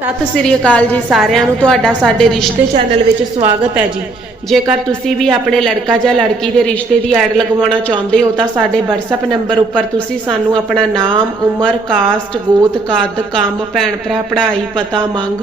ਸਤਿ ਸ੍ਰੀ ਅਕਾਲ ਜੀ ਸਾਰਿਆਂ ਨੂੰ। ਤੁਹਾਡਾ ਸਾਡੇ ਰਿਸ਼ਤੇ ਚੈਨਲ ਵਿੱਚ ਸਵਾਗਤ ਹੈ ਜੀ। ਜੇਕਰ ਤੁਸੀਂ ਵੀ ਆਪਣੇ ਲੜਕਾ ਜਾਂ ਲੜਕੀ ਦੇ ਰਿਸ਼ਤੇ ਦੀ ਐਡ ਲਗਵਾਉਣਾ ਚਾਹੁੰਦੇ ਹੋ, ਤਾਂ ਸਾਡੇ WhatsApp ਨੰਬਰ ਉੱਪਰ ਤੁਸੀਂ ਸਾਨੂੰ ਆਪਣਾ ਨਾਮ, ਉਮਰ ਕਾਸਟ ਗੋਤ, ਕੱਦ, ਕੰਮ, ਭੈਣ, ਭਰਾ, ਪੜ੍ਹਾਈ, ਪਤਾ, ਮੰਗ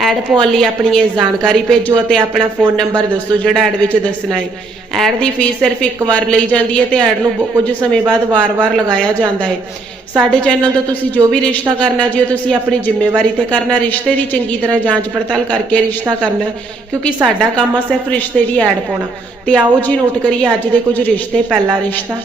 ਐਡ ਪਾਉਣ ਲਈ ਆਪਣੀ ਇਹ ਜਾਣਕਾਰੀ ਭੇਜੋ ਅਤੇ ਆਪਣਾ ਫੋਨ ਨੰਬਰ ਦੱਸੋ ਜਿਹੜਾ ਐਡ ਵਿੱਚ ਦੱਸਣਾ ਹੈ। ਐਡ ਦੀ ਫੀਸ ਸਿਰਫ ਇੱਕ ਵਾਰ ਲਈ ਜਾਂਦੀ ਹੈ ਤੇ ਐਡ ਨੂੰ ਕੁਝ ਸਮੇਂ ਬਾਅਦ ਵਾਰ-ਵਾਰ ਲਗਾਇਆ ਜਾਂਦਾ ਹੈ। ਸਾਡੇ ਚੈਨਲ ਤੋਂ ਤੁਸੀਂ ਜੋ ਵੀ ਰਿਸ਼ਤਾ ਕਰਨਾ ਜੀ, ਉਹ ਤੁਸੀਂ ਆਪਣੀ ਜ਼ਿੰਮੇਵਾਰੀ ਤੇ ਕਰਨਾ, ਰਿਸ਼ਤੇ ਦੀ ਚੰਗੀ ਤਰ੍ਹਾਂ ਜਾਂਚ ਪੜਤਾਲ ਕਰਕੇ ਰਿਸ਼ਤਾ ਕਰਨਾ ਕਿਉਂਕਿ ਸਾਡਾ ਕੰਮ ਆ ਸਿਰਫ ਰਿਸ਼ਤੇ ਦੀ ਐਡ ਪਾਉਣਾ। ਤੇ ਆਓ ਜੀ ਨੋਟ ਕਰੀਏ, ਅੱਜ ਦੇ ਕੁਝ ਰਿਸ਼ਤੇ, ਪਹਿਲਾ ਰਿਸ਼ਤਾ।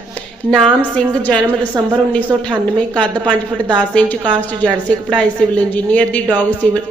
ਨਾਮ ਸਿੰਘ, ਜਨਮ ਦਸੰਬਰ 1998 ਕੱਦ 5 ਫੁੱਟ 10 ਇੰਚ, ਕਾਸਟ ਜਰਸਿਕ ਪੜ੍ਹਾਈ ਸਿਵਲ ਇੰਜੀਨੀਅਰ ਦੀ, ਡੌਗ ਸਿਵਲ,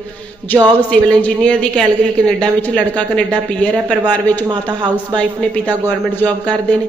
ਜੌਬ ਸਿਵਲ ਇੰਜੀਨੀਅਰ ਦੀ, ਕੈਲਗਰੀ ਕੈਨੇਡਾ ਵਿੱਚ, ਲੜਕਾ ਕੈਨੇਡਾ ਪੀਅਰ ਹੈ, ਪਰਿਵਾਰ ਵਿੱਚ ਮਾਤਾ ਹਾਊਸ ਵਾਈਫ ਨੇ, ਪਿਤਾ ਗਵਰਨਮੈਂਟ ਜੌਬ ਕਰਦੇ ਨੇ।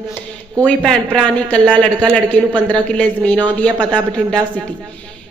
ਕੋਈ ਭੈਣ ਭਰਾ ਨਹੀਂ, ਇਕੱਲਾ ਲੜਕਾ ਲੜਕੇ ਨੂੰ 15 ਕਿੱਲੇ ਜ਼ਮੀਨ ਆਉਂਦੀ ਹੈ, ਪਤਾ ਬਠਿੰਡਾ ਸਿਟੀ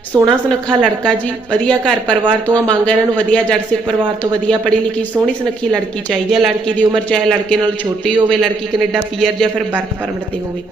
ਸੋਹਣਾ ਸੁਨੱਖਾ ਲੜਕਾ ਜੀ, ਵਧੀਆ ਘਰ ਪਰਿਵਾਰ ਤੋਂ ਆ, ਮੰਗ ਇਹਨਾਂ ਨੂੰ ਵਧੀਆ ਜੱਟ ਸਿੱਖ ਪਰਿਵਾਰ ਤੋਂ ਵਧੀਆ ਪੜ੍ਹੀ ਲਿਖੀ, ਸੋਹਣੀ ਸੁਨੱਖੀ ਲੜਕੀ ਚਾਹੀਦੀ ਹੈ ਲੜਕੀ ਦੀ ਉਮਰ ਚਾਹੇ ਲੜਕੇ ਨਾਲੋਂ ਛੋਟੀ ਹੋਵੇ, ਲੜਕੀ ਕੈਨੇਡਾ ਪੀਅਰ ਜਾਂ ਫਿਰ ਵਰਕ ਪਰਮਿਟ ਤੇ ਹੋਵੇ।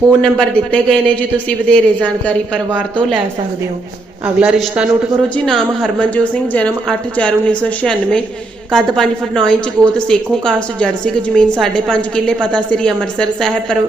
ਫੋਨ ਨੰਬਰ ਦਿੱਤੇ ਗਏ ਨੇ ਜੀ, ਤੁਸੀਂ ਵਧੇਰੇ ਜਾਣਕਾਰੀ ਪਰਿਵਾਰ ਤੋਂ ਲੈ ਸਕਦੇ ਹੋ। ਅਗਲਾ ਰਿਸ਼ਤਾ ਨੋਟ ਕਰੋ ਜੀ, ਨਾਮ ਹਰਮਨਜੋਤ ਸਿੰਘ, ਜਨਮ 8/4/1996 ਕੱਦ 5 ਫੁੱਟ 9 ਇੰਚ, ਗੋਤ ਸੇਖੋਂ ਕਾਸਟ ਜੜ ਸਿੰਘ, ਜ਼ਮੀਨ 5.5 ਕਿੱਲੇ, ਪਤਾ ਸ੍ਰੀ ਅੰਮ੍ਰਿਤਸਰ ਸਾਹਿਬ, ਪਰ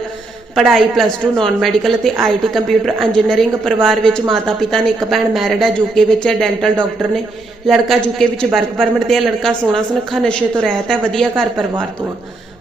ਪੜ੍ਹਾਈ ਪਲੱਸ 2 ਨਾਨ ਮੈਡੀਕਲ ਅਤੇ ਆਈਟੀ ਕੰਪਿਊਟਰ ਇੰਜੀਨੀਅਰਿੰਗ ਪਰਿਵਾਰ ਵਿੱਚ ਮਾਤਾ ਪਿਤਾ ਨੇ ਇੱਕ ਭੈਣ ਮੈਰਿਡ ਹੈ ਯੂਕੇ ਵਿੱਚ ਡੈਂਟਲ ਡਾਕਟਰ ਨੇ। ਲੜਕਾ ਯੂਕੇ ਵਿੱਚ ਵਰਕ ਪਰਮਿਟ ਤੇ ਹੈ, ਲੜਕਾ ਸੋਹਣਾ ਸੁਨੱਖਾ ਨਸ਼ੇ ਤੋਂ ਰਹਿਤ ਹੈ, ਵਧੀਆ ਘਰ ਪਰਿਵਾਰ ਤੋਂ ਆ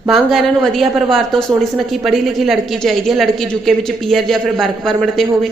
ਮੰਗ ਹੈ ਇਹਨਾਂ ਨੂੰ ਵਧੀਆ ਪਰਿਵਾਰ ਤੋਂ, ਸੋਹਣੀ ਸੁਨੱਖੀ ਪੜ੍ਹੀ ਲਿਖੀ ਲੜਕੀ ਚਾਹੀਦੀ ਹੈ, ਲੜਕੀ ਯੂਕੇ ਵਿੱਚ ਪੀਆਰ ਜਾਂ ਫਿਰ ਵਰਕ ਪਰਮਿਟ ਤੇ ਹੋਵੇ।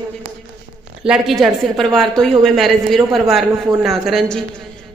ਲੜਕੀ ਜੜ ਪਰਿਵਾਰ ਤੋਂ ਹੀ ਹੋਵੇ ਮੈਰਿਜ ਵੀਰੋ, ਪਰਿਵਾਰ ਨੂੰ ਫੋਨ ਨਾ ਕਰਨ ਜੀ।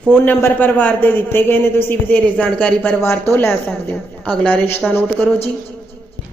ਫੋਨ ਨੰਬਰ ਪਰਿਵਾਰ ਦੇ ਦਿੱਤੇ ਗਏ ਨੇ, ਤੁਸੀਂ ਵਧੇਰੇ ਜਾਣਕਾਰੀ ਪਰਿਵਾਰ ਤੋਂ ਲੈ ਸਕਦੇ ਹੋ। ਅਗਲਾ ਰਿਸ਼ਤਾ ਨੋਟ ਕਰੋ ਜੀ।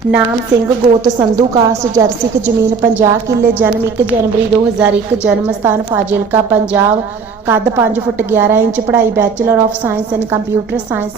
ਨਾਮ ਸਿੰਘ ਗੋਤ ਸੰਧੂ ਕਾਸਟ ਜਰਸਿਕ ਜ਼ਮੀਨ 50 ਕਿੱਲੇ ਜਨਮ 1 ਜਨਵਰੀ 2001 ਜਨਮ ਸਥਾਨ ਫਾਜ਼ਿਲਕਾ, ਪੰਜਾਬ, ਕੱਦ 5 ਫੁੱਟ 11 ਇੰਚ, ਪੜ੍ਹਾਈ bachelor of science in computer science,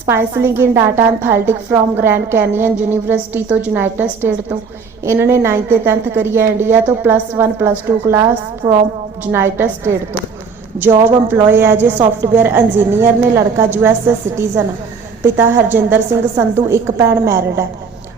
specialising in data analytic from Grand Canyon University ਤੋਂ ਯੂਨਾਈਟਿਡ ਸਟੇਟ ਤੋਂ। ਇਹਨਾਂ ਨੇ 9th ਤੇ 10th ਕਰੀ ਹੈ ਇੰਡੀਆ ਤੋਂ plus 1 plus 2 class from United State ਤੋਂ। Job EMPLOYE as a software engineer ਨੇ ਲੜਕਾ ਯੂਐਸ ਸਿਟੀਜ਼ਨ ਪਿਤਾ ਹਰਜਿੰਦਰ ਸਿੰਘ ਸੰਧੂ, ਇੱਕ ਭੈਣ ਮੈਰਿਡ ਹੈ।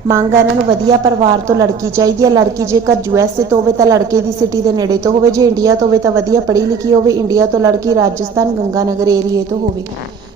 ਮੰਗ ਹੈ ਇਹਨਾਂ ਨੂੰ ਵਧੀਆ ਪਰਿਵਾਰ ਤੋਂ ਲੜਕੀ ਚਾਹੀਦੀ ਹੈ। ਲੜਕੀ ਜੇਕਰ ਯੂਐਸਏ ਤੋਂ ਹੋਵੇ ਤਾਂ ਲੜਕੇ ਦੀ ਸਿਟੀ ਦੇ ਨੇੜੇ ਤੋਂ ਹੋਵੇ, ਜੇ ਇੰਡੀਆ ਤੋਂ ਹੋਵੇ ਤਾਂ ਵਧੀਆ ਪੜ੍ਹੀ ਲਿਖੀ ਹੋਵੇ। ਇੰਡੀਆ ਤੋਂ ਲੜਕੀ ਰਾਜਸਥਾਨ ਗੰਗਾਨਗਰ ਏਰੀਏ ਤੋਂ ਹੋਵੇ।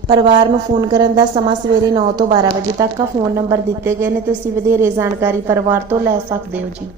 ਪਰਿਵਾਰ ਨੂੰ ਫੋਨ ਕਰਨ ਦਾ ਸਮਾਂ ਸਵੇਰੇ 9 ਤੋਂ 12 ਵਜੇ ਤੱਕ ਆ। ਫੋਨ ਨੰਬਰ ਦਿੱਤੇ ਗਏ ਨੇ। ਤੁਸੀਂ ਵਧੇਰੇ ਜਾਣਕਾਰੀ ਪਰਿਵਾਰ ਤੋਂ ਲੈ ਸਕਦੇ ਹੋ ਜੀ।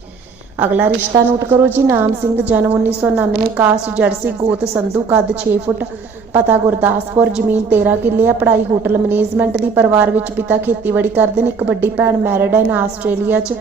ਅਗਲਾ ਰਿਸ਼ਤਾ ਨੋਟ ਕਰੋ ਜੀ, ਨਾਮ ਸਿੰਘ, ਜਨਮ 1999 ਕਾਸਟ ਜਰਸੀ, ਗੋਤ, ਸੰਧੂ, ਕੱਦ 6 ਫੁੱਟ, ਪਤਾ ਗੁਰਦਾਸਪੁਰ, ਜ਼ਮੀਨ 13 ਕਿੱਲੇ ਆ, ਪੜ੍ਹਾਈ ਹੋਟਲ ਮੈਨੇਜਮੈਂਟ ਦੀ, ਪਰਿਵਾਰ ਵਿੱਚ ਪਿਤਾ ਖੇਤੀਬਾੜੀ ਕਰਦੇ ਨੇ, ਇੱਕ ਵੱਡੀ ਭੈਣ ਮੈਰਿਡ ਹੈ ਨਾ ਆਸਟ੍ਰੇਲੀਆ 'ਚ,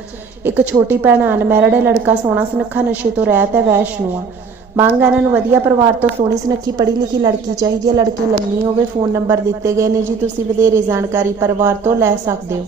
ਇੱਕ ਛੋਟੀ ਭੈਣ ਅਨਮੈਰਿਡ ਹੈ, ਲੜਕਾ ਸੋਹਣਾ ਸੁਨੱਖਾ, ਨਸ਼ੇ ਤੋਂ ਰਹਿਤ ਹੈ, ਵੈਸ਼ਨੂ ਆ। ਮੰਗ ਇਹਨਾਂ ਨੂੰ ਵਧੀਆ ਪਰਿਵਾਰ ਤੋਂ ਸੋਹਣੀ ਸੁਨੱਖੀ ਪੜ੍ਹੀ ਲਿਖੀ ਲੜਕੀ ਚਾਹੀਦੀ ਹੈ, ਲੜਕੀ ਲੰਮੀ ਹੋਵੇ, ਫੋਨ ਨੰਬਰ ਦਿੱਤੇ ਗਏ ਨੇ ਜੀ, ਤੁਸੀਂ ਵਧੇਰੇ ਜਾਣਕਾਰੀ ਪਰਿਵਾਰ ਤੋਂ ਲੈ ਸਕਦੇ ਹੋ।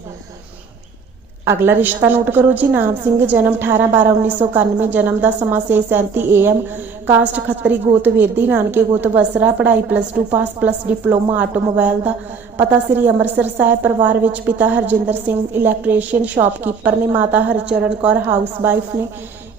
ਅਗਲਾ ਰਿਸ਼ਤਾ ਨੋਟ ਕਰੋ ਜੀ, ਨਾਮ ਸਿੰਘ, ਜਨਮ 18 12 1991 ਜਨਮ ਦਾ ਸਮਾਂ 6:37 AM ਕਾਸਟ ਖੱਤਰੀ ਗੋਤ ਵੇਦੀ ਨਾਨਕੇ ਗੋਤ ਬਸਰਾ, ਪੜ੍ਹਾਈ plus 2 pass plus diploma automobile ਦਾ ਪਤਾ ਸ੍ਰੀ ਅੰਮ੍ਰਿਤਸਰ ਸਾਹਿਬ, ਪਰਿਵਾਰ ਵਿੱਚ ਪਿਤਾ ਹਰਜਿੰਦਰ ਸਿੰਘ ਇਲੈਕਟ੍ਰੀਸ਼ੀਅਨ ਸ਼ਾਪਕੀਪਰ ਨੇ, ਮਾਤਾ ਹਰਚਰਨ ਕੌਰ ਹਾਊਸਵਾਈਫ ਨੇ,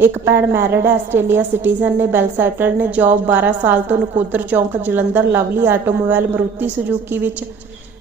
ਇੱਕ ਭੈਣ ਮੈਰਿਡ ਹੈ ਆਸਟ੍ਰੇਲੀਆ ਸਿਟੀਜ਼ਨ ਨੇ ਵੈਲ ਸੈਟਲਡ ਨੇ ਜੌਬ 12 ਸਾਲ ਤੋਂ ਨਕੋਦਰ ਚੌਂਕ, Jalandhar, Lovely automobile, Maruti Suzuki ਵਿੱਚ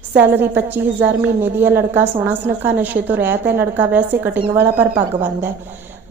ਸੈਲਰੀ 25000 ਮਹੀਨੇ ਦੀ ਹੈ, ਲੜਕਾ ਸੋਹਣਾ ਸੁਨੱਖਾ, ਨਸ਼ੇ ਤੋਂ ਰਹਿਤ ਹੈ, ਲੜਕਾ ਵੈਸੇ ਕਟਿੰਗ ਵਾਲਾ ਪਰ ਪੱਗ ਬੰਨ੍ਹਦਾ ਹੈ।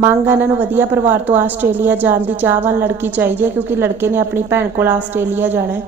ਮੰਗ ਇਹਨਾਂ ਨੂੰ ਵਧੀਆ ਪਰਿਵਾਰ ਤੋਂ ਆਸਟ੍ਰੇਲੀਆ ਜਾਣ ਦੀ ਚਾਹਵਾਨ ਲੜਕੀ ਚਾਹੀਦੀ ਹੈ ਕਿਉਂਕਿ ਲੜਕੇ ਨੇ ਆਪਣੀ ਭੈਣ ਕੋਲ ਆਸਟ੍ਰੇਲੀਆ ਜਾਣਾ ਹੈ।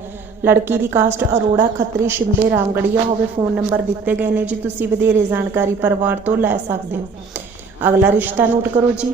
ਲੜਕੀ ਦੀ ਕਾਸਟ ਅਰੋੜਾ, ਖੱਤਰੀ ਸ਼ਿੰਬੇ ਰਾਮਗੜੀਆ ਹੋਵੇ ਫੋਨ ਨੰਬਰ ਦਿੱਤੇ ਗਏ ਨੇ ਜੀ, ਤੁਸੀਂ ਵਧੇਰੇ ਜਾਣਕਾਰੀ ਪਰਿਵਾਰ ਤੋਂ ਲੈ ਸਕਦੇ ਹੋ। ਅਗਲਾ ਰਿਸ਼ਤਾ ਨੋਟ ਕਰੋ ਜੀ।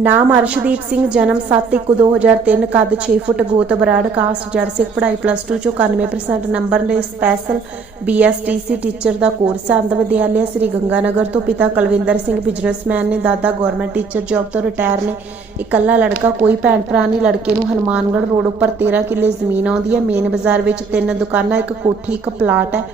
ਨਾਮ ਅਰਸ਼ਦੀਪ ਸਿੰਘ, ਜਨਮ 7/1/2003 ਕੱਦ 6 ਫੁੱਟ, ਗੋਤ ਬਰਾੜ, ਕਾਸਟ ਜੜ ਪੜ੍ਹਾਈ ਪਲੱਸ 2 ਚੋਂ 91% ਨੰਬਰ ਨੇ ਸਪੈਸ਼ਲ ਬੀਐਸਟੀਸੀ ਟੀਚਰ ਦਾ ਕੋਰਸ ਹੈ। ਅੰਧ ਵਿਦਿਆਲਿਆ ਸ੍ਰੀ ਗੰਗਾਨਗਰ ਤੋਂ ਪਿਤਾ ਕੁਲਵਿੰਦਰ ਸਿੰਘ ਬਿਜ਼ਨਸਮੈਨ ਨੇ ਦਾਦਾ ਗਵਰਨਮੈਂਟ ਟੀਚਰ ਜੌਬ ਤੋਂ ਰਿਟਾਇਰ ਨੇ। ਇਕੱਲਾ ਲੜਕਾ, ਕੋਈ ਭੈਣ ਭਰਾ ਨਹੀਂ, ਲੜਕੇ ਨੂੰ ਹਨੂਮਾਨਗੜ੍ਹ ਰੋਡ ਉੱਪਰ 13 ਕਿੱਲੇ ਜ਼ਮੀਨ ਆਉਂਦੀ ਹੈ। ਮੇਨ ਬਾਜ਼ਾਰ ਵਿੱਚ ਤਿੰਨ ਦੁਕਾਨਾਂ, ਇੱਕ ਕੋਠੀ, ਇੱਕ ਪਲਾਟ ਹੈ।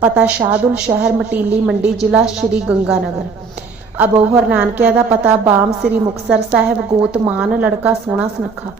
ਪਤਾ ਸ਼ਾਹਦੁਲ ਸ਼ਹਿਰ, ਮਟੀਲੀ ਮੰਡੀ, ਜ਼ਿਲ੍ਹਾ ਸ਼੍ਰੀ ਗੰਗਾਨਗਰ। ਅਬੋਹਰ ਨਾਨਕਿਆ ਦਾ ਪਤਾ ਬਾਮ ਸ੍ਰੀ ਮੁਕਤਸਰ ਸਾਹਿਬ ਗੋਤ ਮਾਨ ਲੜਕਾ ਸੋਹਣਾ ਸੁਨੱਖਾ।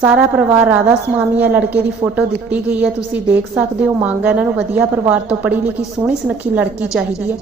ਸਾਰਾ ਪਰਿਵਾਰ ਰਾਧਾ ਸਮਾਮੀ ਹੈ ਲੜਕੇ ਦੀ ਫੋਟੋ ਦਿੱਤੀ ਗਈ ਹੈ। ਤੁਸੀਂ ਦੇਖ ਸਕਦੇ ਹੋ, ਮੰਗ ਹੈ ਇਹਨਾਂ ਨੂੰ ਵਧੀਆ ਪਰਿਵਾਰ ਤੋਂ ਪੜ੍ਹੀ ਲਿਖੀ ਸੋਹਣੀ ਸੁਨੱਖੀ ਲੜਕੀ ਚਾਹੀਦੀ ਹੈ।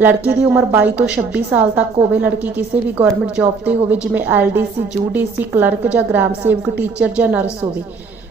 ਲੜਕੀ ਦੀ ਉਮਰ 22 ਤੋਂ 26 ਸਾਲ ਤੱਕ ਹੋਵੇ, ਲੜਕੀ ਕਿਸੇ ਵੀ ਗਵਰਨਮੈਂਟ ਜੌਬ ਤੇ ਹੋਵੇ, ਜਿਵੇਂ ਐਲਡੀਸੀ, ਯੂਡੀਸੀ, ਕਲਰਕ ਜਾਂ ਗ੍ਰਾਮ ਸੇਵਕ, ਟੀਚਰ ਜਾਂ ਨਰਸ ਹੋਵੇ।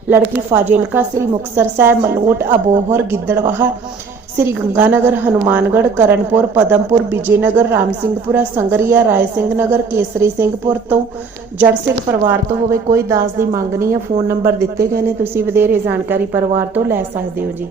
ਲੜਕੀ ਫਾਜ਼ਿਲਕਾ ਸ੍ਰੀ ਮੁਕਤਸਰ ਸਾਹਿਬ ਮਲੋਟ ਅਬੋਹਰ ਗਿੱਦੜਵਾਹਾ ਸ੍ਰੀ ਗੰਗਾਨਗਰ, ਹਨੂਮਾਨਗੜ੍ਹ, ਕਰਨਪੁਰ, ਪਦਮਪੁਰ, ਵਿਜੇਨਗਰ ਰਾਮ ਸਿੰਘਪੁਰਾ ਸੰਗਰੀਆ ਰਾਏ ਸਿੰਘ ਨਗਰ ਕੇਸਰੀ ਸਿੰਘਪੁਰ ਤੋਂ ਜੜ ਸਿੰਘ ਪਰਿਵਾਰ ਤੋਂ ਹੋਵੇ ਕੋਈ ਦਾਸ ਦੀ ਮੰਗ ਨਹੀਂ ਹੈ। ਫੋਨ ਨੰਬਰ ਦਿੱਤੇ ਗਏ ਨੇ। ਤੁਸੀਂ ਵਧੇਰੇ ਜਾਣਕਾਰੀ ਪਰਿਵਾਰ ਤੋਂ ਲੈ ਸਕਦੇ ਹੋ ਜੀ।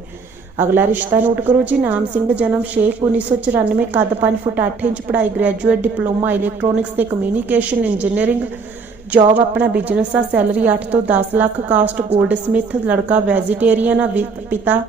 ਅਗਲਾ ਰਿਸ਼ਤਾ ਨੋਟ ਕਰੋ ਜੀ। ਨਾਮ ਸਿੰਘ, ਜਨਮ 6 1994 ਕੱਦ 5 ਫੁੱਟ 8 ਇੰਚ, ਪੜ੍ਹਾਈ ਗ੍ਰੈਜੂਏਟ, ਡਿਪਲੋਮਾ ਇਲੈਕਟ੍ਰੋਨਿਕਸ ਤੇ ਕਮਿਊਨੀਕੇਸ਼ਨ ਇੰਜੀਨੀਅਰਿੰਗ, ਜੌਬ ਆਪਣਾ ਬਿਜ਼ਨਸ ਆ। ਸੈਲਰੀ 8 ਤੋਂ 10 ਲੱਖ, ਕਾਸਟ ਗੋਲਡ ਸਮਿਥ, ਲੜਕਾ ਵੈਜੀਟੇਰੀਅਨ ਆ ਪਿਤਾ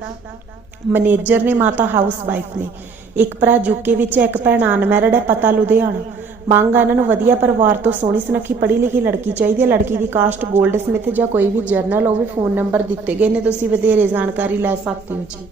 ਮੈਨੇਜਰ ਨੇ ਮਾਤਾ ਹਾਊਸ ਵਾਈਫ ਨੇ। ਇੱਕ ਭਰਾ ਯੂਕੇ ਵਿੱਚ ਹੈ, ਇੱਕ ਭੈਣ ਅਨਮੈਰਿਡ ਹੈ ਪਤਾ ਲੁਧਿਆਣਾ। ਮੰਗ ਆ ਇਹਨਾਂ ਨੂੰ ਵਧੀਆ ਪਰਿਵਾਰ ਤੋਂ ਸੋਹਣੀ ਸੁਨੱਖੀ ਪੜ੍ਹੀ ਲਿਖੀ ਲੜਕੀ ਚਾਹੀਦੀ ਹੈ। ਲੜਕੀ ਦੀ ਕਾਸਟ 골ਡ ਸਮਿਥ ਜਾਂ ਕੋਈ ਵੀ ਜਰਨਲ ਹੋਵੇ ਫੋਨ ਨੰਬਰ ਦਿੱਤੇ ਗਏ ਨੇ। ਤੁਸੀਂ ਵਧੇਰੇ ਜਾਣਕਾਰੀ ਲੈ ਸਕਦੇ ਹੋ ਜੀ।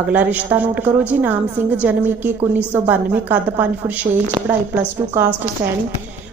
ਅਗਲਾ ਰਿਸ਼ਤਾ ਨੋਟ ਕਰੋ ਜੀ। ਨਾਮ ਸਿੰਘ ਜਨਮ 21 1992 ਕੱਦ 5 ਫੁੱਟ 6 ਇੰਚ ਪੜ੍ਹਾਈ ਪਲੱਸ 2 ਕਾਸਟ ਸੈਣੀ।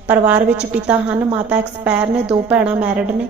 ਪਰਿਵਾਰ ਵਿੱਚ ਪਿਤਾ ਹਨ ਮਾਤਾ ਐਕਸਪਾਇਰ ਨੇ ਦੋ ਭੈਣਾਂ ਮੈਰਿਡ ਨੇ।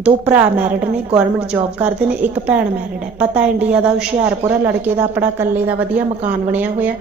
ਦੋ ਭਰਾ ਮੈਰਿਡ ਨੇ ਗਵਰਨਮੈਂਟ ਜੌਬ ਕਰਦੇ ਨੇ, ਇੱਕ ਭੈਣ ਮੈਰਿਡ ਹੈ। ਪਤਾ ਇੰਡੀਆ ਦਾ ਹੁਸ਼ਿਆਰਪੁਰ ਲੜਕੇ ਦਾ ਆਪਣਾ ਇਕੱਲੇ ਦਾ ਵਧੀਆ ਮਕਾਨ ਬਣਿਆ ਹੋਇਆ।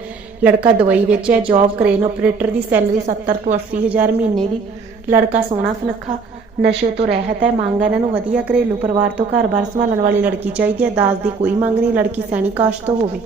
ਲੜਕਾ ਦੁਬਈ ਵਿੱਚ ਹੈ ਜੌਬ ਕ੍ਰੇਨ ਆਪਰੇਟਰ ਦੀ ਸੈਲਰੀ 70 ਤੋਂ 80 ਹਜ਼ਾਰ ਮਹੀਨੇ ਦੀ। ਲੜਕਾ ਸੋਹਣਾ ਸੁਨੱਖਾ, ਨਸ਼ੇ ਤੋਂ ਰਹਿਤ ਹੈ, ਮੰਗ ਹੈ ਇਹਨਾਂ ਨੂੰ ਵਧੀਆ ਘਰੇਲੂ ਪਰਿਵਾਰ ਤੋਂ ਘਰ-ਬਾਰ ਸੰਭਾਲਣ ਵਾਲੀ ਲੜਕੀ ਚਾਹੀਦੀ ਹੈ। ਦਾਜ ਦੀ ਕੋਈ ਮੰਗ ਨਹੀਂ, ਲੜਕੀ ਸੈਣੀ ਕਾਸ਼ ਤੋਂ ਹੋਵੇ।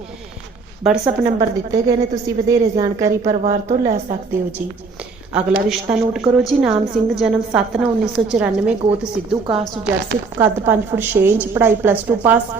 WhatsApp ਨੰਬਰ ਦਿੱਤੇ ਗਏ ਨੇ, ਤੁਸੀਂ ਵਧੇਰੇ ਜਾਣਕਾਰੀ ਪਰਿਵਾਰ ਤੋਂ ਲੈ ਸਕਦੇ ਹੋ ਜੀ। ਅਗਲਾ ਰਿਸ਼ਤਾ ਨੋਟ ਕਰੋ ਜੀ, ਨਾਮ ਸਿੰਘ, ਜਨਮ 7/9/1994 ਗੋਤ ਸਿੱਧੂ, ਕਾਸਟ ਜਰਸੀ ਕੱਦ 5 ਫੁੱਟ 6 ਇੰਚ, ਪੜ੍ਹਾਈ ਪਲੱਸ 2 ਪਾਸ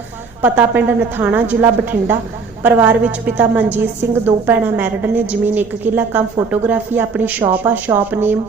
ਪਤਾ ਪਿੰਡ ਨਥਾਣਾ, ਜ਼ਿਲ੍ਹਾ ਬਠਿੰਡਾ। ਪਰਿਵਾਰ ਵਿੱਚ ਪਿਤਾ ਮਨਜੀਤ ਸਿੰਘ, ਦੋ ਭੈਣਾਂ ਮੈਰਿਡ ਨੇ, ਜ਼ਮੀਨ 1 ਕਿੱਲਾ, ਕੰਮ ਫੋਟੋਗ੍ਰਾਫੀ, ਆਪਣੀ ਸ਼ਾਪ ਆ, ਸ਼ਾਪ ਨੇਮ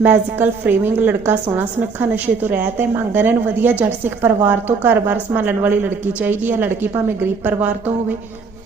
ਮੈਜੀਕਲ ਫਰੇਮਿੰਗ, ਲੜਕਾ ਸੋਹਣਾ ਸੁਨੱਖਾ, ਨਸ਼ੇ ਤੋਂ ਰਹਿਤ ਹੈ, ਮੰਗ ਨੂੰ ਵਧੀਆ ਜੱਟ ਸਿੱਖ ਪਰਿਵਾਰ ਤੋਂ ਘਰ-ਬਾਰ ਸੰਭਾਲਣ ਵਾਲੀ ਲੜਕੀ ਚਾਹੀਦੀ ਹੈ, ਲੜਕੀ ਭਾਵੇਂ ਗਰੀਬ ਪਰਿਵਾਰ ਤੋਂ ਹੋਵੇ,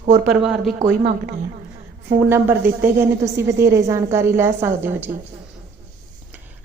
ਹੋਰ ਪਰਿਵਾਰ ਦੀ ਕੋਈ ਮੰਗ ਨਹੀਂ ਹੈ। ਫੋਨ ਨੰਬਰ ਦਿੱਤੇ ਗਏ ਨੇ, ਤੁਸੀਂ ਵਧੇਰੇ ਜਾਣਕਾਰੀ ਲੈ ਸਕਦੇ ਹੋ ਜੀ।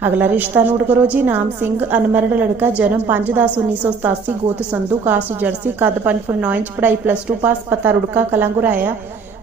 ਅਗਲਾ ਰਿਸ਼ਤਾ ਨੋਟ ਕਰੋ ਜੀ, ਨਾਮ ਸਿੰਘ, ਅਨਮੈਰਿਡ ਲੜਕਾ, ਜਨਮ 5/10/1987 ਗੋਤ ਸੰਧੂ ਕਾਸਟ ਜਰਸੀ, ਕੱਦ 5 ਫੁੱਟ 9 ਇੰਚ, ਪੜ੍ਹਾਈ ਪਲੱਸ 2 ਪਾਸ, ਪਤਾ ਰੁੜਕਾ, ਕਲਾਂ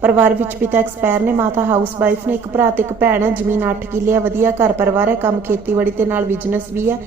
ਪਰਿਵਾਰ ਵਿੱਚ ਪਿਤਾ ਐਕਸਪਾਇਰ ਨੇ, ਮਾਤਾ ਹਾਊਸ ਵਾਈਫ ਨੇ, ਇੱਕ ਭਰਾ ਤੇ ਇੱਕ ਭੈਣ ਹੈ, ਜ਼ਮੀਨ 8 ਕਿੱਲੇ ਆ ਵਧੀਆ ਘਰ ਪਰਿਵਾਰ ਹੈ, ਕੰਮ ਖੇਤੀਬਾੜੀ ਤੇ ਨਾਲ ਬਿਜ਼ਨਸ ਵੀ ਹੈ।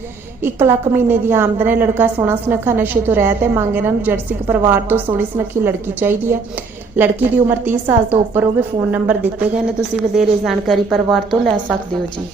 1 ਲੱਖ ਮਹੀਨੇ ਦੀ ਆਮਦਨ ਹੈ, ਲੜਕਾ ਸੋਹਣਾ ਸੁਨੱਖਾ, ਨਸ਼ੇ ਤੋਂ ਰਹਿਤ ਹੈ, ਮੰਗ ਇਹਨਾਂ ਨੂੰ ਜਰਸੀ ਪਰਿਵਾਰ ਤੋਂ ਸੋਹਣੀ ਸੁਨੱਖੀ ਲੜਕੀ ਚਾਹੀਦੀ ਹੈ। ਲੜਕੀ ਦੀ ਉਮਰ 30 ਸਾਲ ਤੋਂ ਉੱਪਰ ਹੋਵੇ ਫੋਨ ਨੰਬਰ ਦਿੱਤੇ ਗਏ ਨੇ। ਤੁਸੀਂ ਵਧੇਰੇ ਜਾਣਕਾਰੀ ਪਰਿਵਾਰ ਤੋਂ ਲੈ ਸਕਦੇ ਹੋ ਜੀ।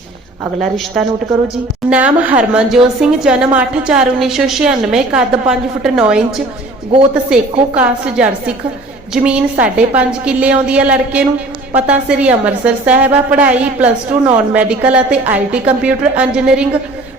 ਅਗਲਾ ਰਿਸ਼ਤਾ ਨੋਟ ਕਰੋ ਜੀ। ਨਾਮ ਹਰਮਨਜੋਤ ਸਿੰਘ, ਜਨਮ 8/4/1996 ਕੱਦ 5 ਫੁੱਟ 9 ਇੰਚ, ਗੋਤ ਸੇਖੋ ਕਾਸਟ ਜਰਸਿਖ ਜ਼ਮੀਨ 5.5 ਕਿੱਲੇ ਆਉਂਦੀ ਹੈ ਲੜਕੇ ਨੂੰ। ਪਤਾ ਸ੍ਰੀ ਅੰਮ੍ਰਿਤਸਰ ਸਾਹਿਬ ਆ। ਪੜ੍ਹਾਈ ਪਲੱਸ 2 ਨਾਨ ਮੈਡੀਕਲ ਅਤੇ ਆਈਟੀ ਕੰਪਿਊਟਰ ਇੰਜੀਨੀਅਰਿੰਗ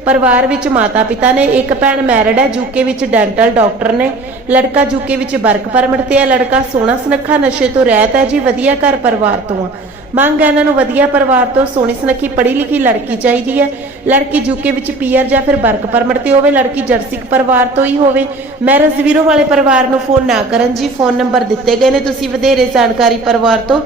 ਪਰਿਵਾਰ ਵਿੱਚ ਮਾਤਾ ਪਿਤਾ ਨੇ, ਇੱਕ ਭੈਣ ਮੈਰਿਡ ਹੈ ਯੂਕੇ ਵਿੱਚ ਡੈਂਟਲ ਡਾਕਟਰ ਨੇ, ਲੜਕਾ ਯੂਕੇ ਵਿੱਚ ਵਰਕ ਪਰਮਿਟ ਤੇ ਹੈ, ਲੜਕਾ ਸੋਹਣਾ ਸੁਨੱਖਾ ਨਸ਼ੇ ਤੋਂ ਰਹਿਤ ਹੈ। ਜੀ, ਵਧੀਆ ਘਰ ਪਰਿਵਾਰ ਤੋਂ ਆ। ਮੰਗ ਹੈ ਇਹਨਾਂ ਨੂੰ ਵਧੀਆ ਪਰਿਵਾਰ ਤੋਂ ਸੋਹਣੀ ਸੁਨੱਖੀ ਪੜ੍ਹੀ ਲਿਖੀ ਲੜਕੀ ਚਾਹੀਦੀ ਹੈ। ਲੜਕੀ ਯੂਕੇ ਵਿੱਚ ਪੀਆਰ ਜਾਂ ਫਿਰ ਵਰਕ ਪਰਮਿਟ ਤੇ ਹੋਵੇ, ਲੜਕੀ ਜਰਸਿਕ ਪਰਿਵਾਰ ਤੋਂ ਹੀ ਹੋਵੇ। ਮੈਰਿਜ ਵੀਰੋ ਵਾਲੇ ਪਰਿਵਾਰ ਨੂੰ ਫੋਨ ਨਾ ਕਰਨ ਜੀ, ਫੋਨ ਨੰਬਰ ਦਿੱਤੇ ਗਏ ਨੇ, ਤੁਸੀਂ ਵਧੇਰੇ ਜਾਣਕਾਰੀ ਪਰਿਵਾਰ ਤੋਂ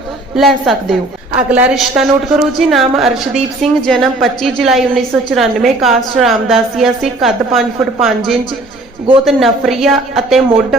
ਲੈ ਸਕਦੇ ਹੋ। ਅਗਲਾ ਰਿਸ਼ਤਾ ਨੋਟ ਕਰੋ ਜੀ, ਨਾਮ ਅਰਸ਼ਦੀਪ ਸਿੰਘ, ਜਨਮ 25 ਜੁਲਾਈ 1994 ਕਾਸਟ ਰਾਮਦਾਸੀਆ ਸੀ ਕੱਦ 5 ਫੁੱਟ 5 ਇੰਚ, ਗੋਤ ਨਫਰੀਆ ਅਤੇ ਮੁੱਢ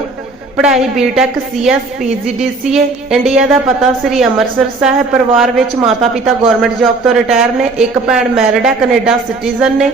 ਪੜ੍ਹਾਈ B Tech CS PGDCA India ਦਾ ਪਤਾ ਸ੍ਰੀ ਅੰਮ੍ਰਿਤਸਰ ਸਾਹਿਬ ਪਰਿਵਾਰ ਵਿੱਚ ਮਾਤਾ ਪਿਤਾ ਗਵਰਨਮੈਂਟ ਜੌਬ ਤੋਂ ਰਿਟਾਇਰ ਨੇ, ਇੱਕ ਭੈਣ ਮੈਰਿਡ ਹੈ, ਕੈਨੇਡਾ ਸਿਟੀਜ਼ਨ ਨੇ।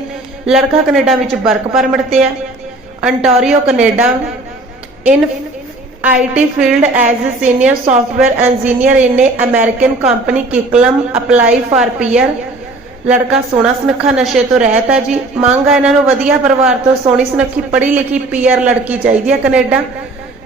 ਲੜਕਾ ਕੈਨੇਡਾ ਵਿੱਚ ਵਰਕ ਪਰਮਿਟ ਤੇ ਹੈ। Ontario Canada. In IT field as a senior software engineer in a American company Kiklum apply for ਲੜਕਾ ਸੋਹਣਾ ਸੁਨੱਖਾ ਨਸ਼ੇ ਤੋਂ ਰਹਿਤ ਹੈ ਜੀ। ਮੰਗ ਹੈ ਇਹਨਾਂ ਨੂੰ ਵਧੀਆ ਪਰਿਵਾਰ ਤੋਂ ਸੋਹਣੀ ਸੁਨੱਖੀ ਪੜ੍ਹੀ ਲਿਖੀ ਪੀਆਰ ਲੜਕੀ ਚਾਹੀਦੀ ਹੈ ਕੈਨੇਡਾ।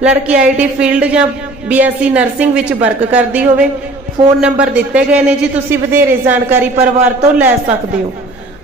ਲੜਕੀ ਆਈਟੀ ਫੀਲਡ ਜਾਂ ਬੀਐਸਸੀ ਨਰਸਿੰਗ ਵਿੱਚ ਵਰਕ ਕਰਦੀ ਹੋਵੇ, ਫੋਨ ਨੰਬਰ ਦਿੱਤੇ ਗਏ ਨੇ ਜੀ, ਤੁਸੀਂ ਵਧੇਰੇ ਜਾਣਕਾਰੀ ਪਰਿਵਾਰ ਤੋਂ ਲੈ ਸਕਦੇ ਹੋ।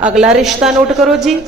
ਅਗਲਾ ਰਿਸ਼ਤਾ ਨੋਟ ਕਰੋ ਜੀ।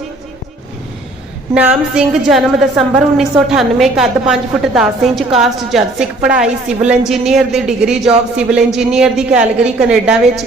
ਨਾਮ ਸਿੰਘ, ਜਨਮ ਦਸੰਬਰ 1998 ਕੱਦ 5 ਫੁੱਟ 10 ਇੰਚ, ਕਾਸਟ ਜਰਸਿਕ ਪੜ੍ਹਾਈ, ਸਿਵਲ ਇੰਜੀਨੀਅਰ ਦੀ ਡਿਗਰੀ, ਜੌਬ ਸਿਵਲ ਇੰਜੀਨੀਅਰ ਦੀ ਕੈਲਗਰੀ ਕੈਨੇਡਾ ਵਿੱਚ।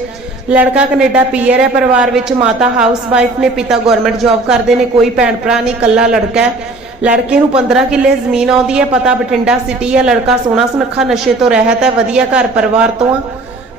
ਲੜਕਾ ਕੈਨੇਡਾ ਪੀਅਰ ਹੈ, ਪਰਿਵਾਰ ਵਿੱਚ ਮਾਤਾ ਹਾਊਸ ਵਾਈਫ ਨੇ, ਪਿਤਾ ਗਵਰਨਮੈਂਟ ਜੌਬ ਕਰਦੇ ਨੇ, ਕੋਈ ਭੈਣ ਭਰਾ ਨਹੀਂ, ਇਕੱਲਾ ਲੜਕਾ ਹੈ। ਲੜਕੇ ਨੂੰ 15 ਕਿੱਲੇ ਜ਼ਮੀਨ ਆਉਂਦੀ ਹੈ, ਪਤਾ ਬਠਿੰਡਾ ਸਿਟੀ ਹੈ। ਲੜਕਾ ਸੋਹਣਾ ਸੁਨੱਖਾ, ਨਸ਼ੇ ਤੋਂ ਰਹਿਤ ਹੈ, ਵਧੀਆ ਘਰ ਪਰਿਵਾਰ ਤੋਂ ਆ।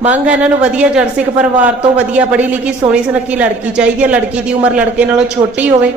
ਮੰਗ ਹੈ ਇਹਨਾਂ ਨੂੰ ਵਧੀਆ ਜਰਸਿਕ ਪਰਿਵਾਰ ਤੋਂ, ਵਧੀਆ ਪੜ੍ਹੀ ਲਿਖੀ, ਸੋਹਣੀ ਸੁਨੱਖੀ ਲੜਕੀ ਚਾਹੀਦੀ ਹੈ। ਲੜਕੀ ਦੀ ਉਮਰ ਲੜਕੇ ਨਾਲੋਂ ਛੋਟੀ ਹੋਵੇ।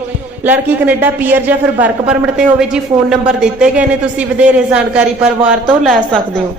ਲੜਕੀ ਕੈਨੇਡਾ ਪੀਆਰ ਜਾਂ ਫਿਰ ਵਰਕ ਪਰਮਿਟ ਤੇ ਹੋਵੇ, ਜੀ ਫੋਨ ਨੰਬਰ ਦਿੱਤੇ ਗਏ ਨੇ, ਤੁਸੀਂ ਵਧੇਰੇ ਜਾਣਕਾਰੀ ਪਰਿਵਾਰ ਤੋਂ ਲੈ ਸਕਦੇ ਹੋ।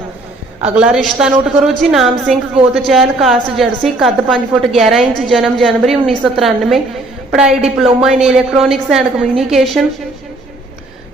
ਅਗਲਾ ਰਿਸ਼ਤਾ ਨੋਟ ਕਰੋ ਜੀ, ਨਾਮ ਸਿੰਘ, ਗੋਤ ਚਹਿਲ, ਕਾਸਟ ਜਰਸੀ, ਕੱਦ 5 ਫੁੱਟ 11 ਇੰਚ, ਜਨਮ ਜਨਵਰੀ 1993 ਪੜ੍ਹਾਈ, diploma in electronics and communication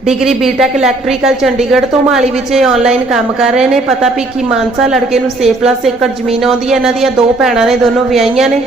degree BTech electrical Chandigarh ਤੋਂ ਮਾਲੀ ਵਿੱਚ ਇਹ ਆਨਲਾਈਨ ਕੰਮ ਕਰ ਰਹੇ ਨੇ। ਪਤਾ ਭੀਖੀ ਮਾਨਸਾ ਲੜਕੇ ਨੂੰ 6 ਪਲੱਸ ਏਕੜ ਜ਼ਮੀਨ ਆਉਂਦੀ ਹੈ। ਇਹਨਾਂ ਦੀਆਂ ਦੋ ਭੈਣਾਂ ਨੇ, ਦੋਨੋਂ ਵਿਆਹੀਆਂ ਨੇ।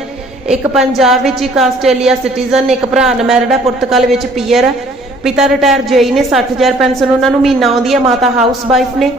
ਇੱਕ ਪੰਜਾਬ ਵਿੱਚ, ਇੱਕ ਆਸਟ੍ਰੇਲੀਆ ਸਿਟੀਜ਼ਨ ਇੱਕ ਭਰਾ ਅਨਮੈਰਿਡ ਹੈ ਪੁਰਤਗਾਲ ਵਿੱਚ ਪੀਅਰ ਹੈ। ਪਿਤਾ ਰਿਟਾਇਰ ਜੇਈ ਨੇ 60000 ਪੈਨਸ਼ਨ ਉਹਨਾਂ ਨੂੰ ਮਹੀਨਾ ਆਉਂਦੀ ਹੈ। ਮਾਤਾ ਹਾਊਸ ਵਾਈਫ ਨੇ।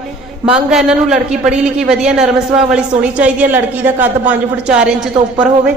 ਮੰਗ ਹੈ ਇਹਨਾਂ ਨੂੰ ਲੜਕੀ ਪੜ੍ਹੀ ਲਿਖੀ ਵਧੀਆ, ਨਰਮ ਸੁਭਾਅ ਵਾਲੀ ਸੋਹਣੀ ਚਾਹੀਦੀ ਹੈ। ਲੜਕੀ ਦਾ ਕੱਦ 5 ਫੁੱਟ 4 ਇੰਚ ਤੋਂ ਉੱਪਰ ਹੋਵੇ।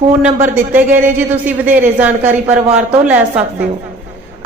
ਫੋਨ ਨੰਬਰ ਦਿੱਤੇ ਗਏ ਨੇ ਜੀ। ਤੁਸੀਂ ਵਧੇਰੇ ਜਾਣਕਾਰੀ ਪਰਿਵਾਰ ਤੋਂ ਲੈ ਸਕਦੇ ਹੋ।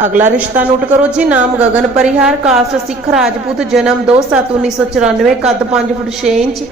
ਅਗਲਾ ਰਿਸ਼ਤਾ ਨੋਟ ਕਰੋ ਜੀ, ਨਾਮ ਗਗਨ ਪਰਿਹਾਰ, ਕਾਸਟ ਸਿੱਖ ਰਾਜਪੂਤ, ਜਨਮ 2/7/1994 ਕੱਦ 5 ਫੁੱਟ 6 ਇੰਚ।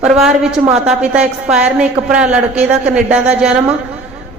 ਪਰਿਵਾਰ ਵਿੱਚ ਮਾਤਾ ਪਿਤਾ ਐਕਸਪਾਇਰ ਨੇ, ਇੱਕ ਭਰਾ ਲੜਕੇ ਦਾ, ਕੈਨੇਡਾ ਦਾ ਜਨਮ,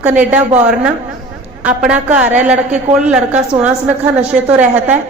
ਕੈਨੇਡਾ ਬੋਰਨ। ਆਪਣਾ ਘਰ ਹੈ, ਲੜਕੇ ਕੋਲ, ਲੜਕਾ ਸੋਹਣਾ ਸੁਨੱਖਾ, ਨਸ਼ੇ ਤੋਂ ਰਹਿਤ ਹੈ।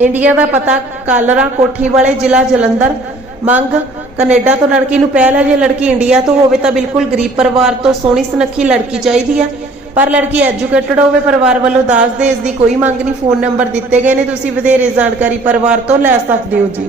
ਇੰਡੀਆ ਦਾ ਪਤਾ, ਕਾਲਰਾ ਕੋਠੀ ਵਾਲੇ ਜ਼ਿਲ੍ਹਾ ਜਲੰਧਰ। ਮੰਗ, ਕੈਨੇਡਾ ਤੋਂ ਲੜਕੀ ਨੂੰ ਪਹਿਲ ਹੈ, ਜੇ ਲੜਕੀ ਇੰਡੀਆ ਤੋਂ ਹੋਵੇ ਤਾਂ ਬਿਲਕੁਲ ਗਰੀਬ ਪਰਿਵਾਰ ਤੋਂ ਸੋਹਣੀ ਸੁਨੱਖੀ ਲੜਕੀ ਚਾਹੀਦੀ ਹੈ। ਪਰ ਲੜਕੀ ਐਜੂਕੇਟਡ ਹੋਵੇ, ਪਰਿਵਾਰ ਵੱਲੋਂ ਦਾਜ ਦੇ ਇਸ ਦੀ ਕੋਈ ਮੰਗ ਨਹੀਂ, ਫੋਨ ਨੰਬਰ ਦਿੱਤੇ ਗਏ ਨੇ, ਤੁਸੀਂ ਵਧੇਰੇ ਜਾਣਕਾਰੀ ਪਰਿਵਾਰ ਤੋਂ ਲੈ ਸਕਦੇ ਹੋ ਜੀ।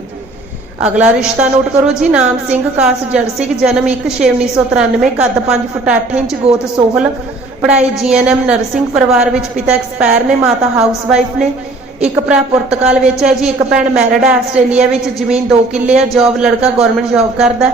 ਅਗਲਾ ਰਿਸ਼ਤਾ ਨੋਟ ਕਰੋ ਜੀ, ਨਾਮ ਸਿੰਘ, ਕਾਸ ਜਰਸਿਕ ਜਨਮ 1/6/1993 ਕੱਦ 5 ਫੁੱਟ 8 ਇੰਚ, ਗੋਤ ਸੋਹਲ, ਪੜ੍ਹਾਈ ਜੀਐਨਐਮ ਨਰਸਿੰਗ ਪਰਿਵਾਰ ਵਿੱਚ ਪਿਤਾ ਐਕਸਪਾਇਰ ਨੇ, ਮਾਤਾ ਹਾਊਸਵਾਈਫ ਨੇ। ਇੱਕ ਭਰਾ ਪੁਰਤਗਾਲ ਵਿੱਚ ਹੈ ਜੀ, ਇੱਕ ਭੈਣ ਮੈਰਿਡ ਹੈ ਆਸਟ੍ਰੇਲੀਆ ਵਿੱਚ, ਜ਼ਮੀਨ 2 ਕਿੱਲੇ ਆ ਜੌਬ ਲੜਕਾ ਗਵਰਨਮੈਂਟ ਜੌਬ ਕਰਦਾ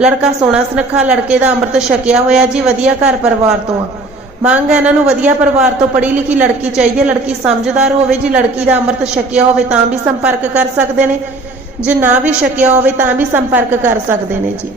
ਲੜਕਾ ਸੋਹਣਾ ਸੁਨੱਖਾ, ਲੜਕੇ ਦਾ ਅੰਮ੍ਰਿਤ ਛਕਿਆ ਹੋਇਆ ਜੀ, ਵਧੀਆ ਘਰ ਪਰਿਵਾਰ ਤੋਂ ਆ। ਮੰਗ ਹੈ ਇਹਨਾਂ ਨੂੰ ਵਧੀਆ ਪਰਿਵਾਰ ਤੋਂ ਪੜ੍ਹੀ ਲਿਖੀ ਲੜਕੀ ਚਾਹੀਦੀ ਹੈ ਲੜਕੀ ਸਮਝਦਾਰ ਹੋਵੇ, ਜੀ ਲੜਕੀ ਦਾ ਅੰਮ੍ਰਿਤ ਛਕਿਆ ਹੋਵੇ ਤਾਂ ਵੀ ਸੰਪਰਕ ਕਰ ਸਕਦੇ ਨੇ। ਜੇ ਨਾ ਵੀ ਛਕਿਆ ਹੋਵੇ ਤਾਂ ਵੀ ਸੰਪਰਕ ਕਰ ਸਕਦੇ ਨੇ ਜੀ।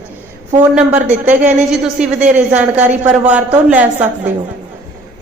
ਫੋਨ ਨੰਬਰ ਦਿੱਤੇ ਗਏ ਨੇ ਜੀ, ਤੁਸੀਂ ਵਧੇਰੇ ਜਾਣਕਾਰੀ ਪਰਿਵਾਰ ਤੋਂ ਲੈ ਸਕਦੇ ਹੋ।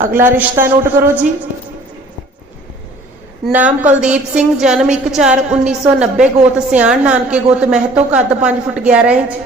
ਅਗਲਾ ਰਿਸ਼ਤਾ ਨੋਟ ਕਰੋ ਜੀ। ਨਾਮ ਕੁਲਦੀਪ ਸਿੰਘ, ਜਨਮ 1/4/1990 ਗੋਤ ਸਿਆਣ, ਨਾਨਕੇ ਗੋਤ ਮਹਿਤੋ, ਕੱਦ 5 ਫੁੱਟ 11 ਇੰਚ।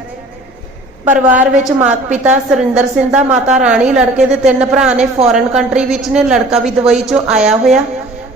ਪਰਿਵਾਰ ਵਿੱਚ ਮਾਤਾ ਪਿਤਾ ਸੁਰਿੰਦਰ ਸਿੰਘ ਦਾ ਮਾਤਾ ਰਾਣੀ ਲੜਕੇ ਦੇ ਤਿੰਨ ਭਰਾ ਨੇ ਫੋਰਨ ਕੰਟਰੀ ਵਿੱਚ ਨੇ, ਲੜਕਾ ਵੀ ਦੁਬਈ ਚੋਂ ਆਇਆ ਹੋਇਆ।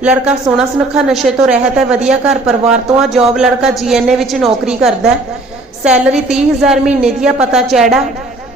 ਲੜਕਾ ਸੋਹਣਾ ਸੁਨੱਖਾ, ਨਸ਼ੇ ਤੋਂ ਰਹਿਤ ਹੈ, ਵਧੀਆ ਘਰ ਪਰਿਵਾਰ ਤੋਂ ਆ ਜੌਬ ਲੜਕਾ ਜੀਐਨਏ ਵਿੱਚ ਨੌਕਰੀ ਕਰਦਾ ਹੈ। ਸੈਲਰੀ 30000 ਮਹੀਨੇ ਦੀ ਆ, ਪਤਾ ਚੈੜਾ।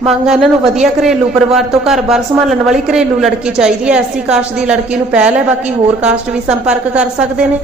ਮੰਗ ਇਹਨਾਂ ਨੂੰ ਵਧੀਆ ਘਰੇਲੂ ਪਰਿਵਾਰ ਤੋਂ ਘਰ-ਬਾਰ ਸੰਭਾਲਣ ਵਾਲੀ ਘਰੇਲੂ ਲੜਕੀ ਚਾਹੀਦੀ ਹੈ। ਐਸੀ ਕਾਸਟ ਦੀ ਲੜਕੀ ਨੂੰ ਪਹਿਲ ਹੈ, ਬਾਕੀ ਹੋਰ ਕਾਸਟ ਵੀ ਸੰਪਰਕ ਕਰ ਸਕਦੇ ਨੇ।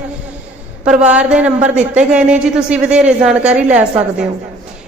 ਪਰਿਵਾਰ ਦੇ ਨੰਬਰ ਦਿੱਤੇ ਗਏ ਨੇ ਜੀ, ਤੁਸੀਂ ਵਧੇਰੇ ਜਾਣਕਾਰੀ ਲੈ ਸਕਦੇ ਹੋ।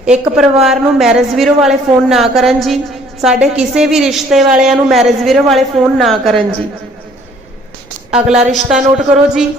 ਇੱਕ ਪਰਿਵਾਰ ਨੂੰ ਮੈਰਿਜ ਵੀਰੋ ਵਾਲੇ ਫੋਨ ਨਾ ਕਰਨ ਜੀ। ਸਾਡੇ ਕਿਸੇ ਵੀ ਰਿਸ਼ਤੇ ਵਾਲਿਆਂ ਨੂੰ ਮੈਰਿਜ ਵੀਰੋ ਵਾਲੇ ਫੋਨ ਨਾ ਕਰਨ ਜੀ। ਅਗਲਾ ਰਿਸ਼ਤਾ ਨੋਟ ਕਰੋ ਜੀ।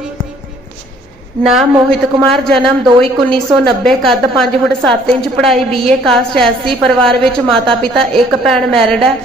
ਨਾਮ ਮੋਹਿਤ ਕੁਮਾਰ ਜਨਮ 2/1990 ਕੱਦ 5 ਫੁੱਟ 7 ਇੰਚ ਪੜ੍ਹਾਈ ਬੀਏ ਕਾਸਟ ਐਸਸੀ ਪਰਿਵਾਰ ਵਿੱਚ ਮਾਤਾ ਪਿਤਾ ਇੱਕ ਭੈਣ ਮੈਰਿਡ ਹੈ।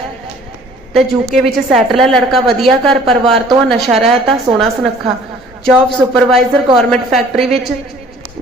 ਤੇ ਯੂਕੇ ਵਿੱਚ ਸੈਟਲ ਹੈ ਲੜਕਾ ਵਧੀਆ ਘਰ ਪਰਿਵਾਰ ਤੋਂ ਆ, ਨਸ਼ਾ ਰਹਿਤਾ ਸੋਹਣਾ ਸੁਨੱਖਾ। ਜੌਬ ਸੁਪਰਵਾਈਜ਼ਰ ਗਵਰਨਮੈਂਟ ਫੈਕਟਰੀ ਵਿੱਚ।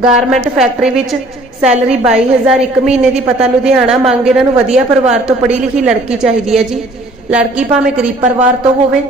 ਗਾਰਮੈਂਟ ਫੈਕਟਰੀ ਵਿੱਚ ਸੈਲਰੀ 22000 ਇੱਕ ਮਹੀਨੇ ਦੀ, ਪਤਾ ਲੁਧਿਆਣਾ ਮੰਗ ਇਹਨਾਂ ਨੂੰ ਵਧੀਆ ਪਰਿਵਾਰ ਤੋਂ ਪੜ੍ਹੀ ਲਿਖੀ ਲੜਕੀ ਚਾਹੀਦੀ ਹੈ ਜੀ। ਲੜਕੀ ਭਾਵੇਂ ਗਰੀਬ ਪਰਿਵਾਰ ਤੋਂ ਹੋਵੇ,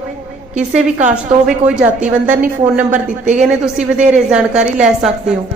ਕਿਸੇ ਵੀ ਕਾਸਟ ਤੋਂ ਹੋਵੇ, ਕੋਈ ਜਾਤੀ ਬੰਧਨ ਨਹੀਂ, ਫੋਨ ਨੰਬਰ ਦਿੱਤੇ ਗਏ ਨੇ, ਤੁਸੀਂ ਵਧੇਰੇ ਜਾਣਕਾਰੀ ਲੈ ਸਕਦੇ ਹੋ।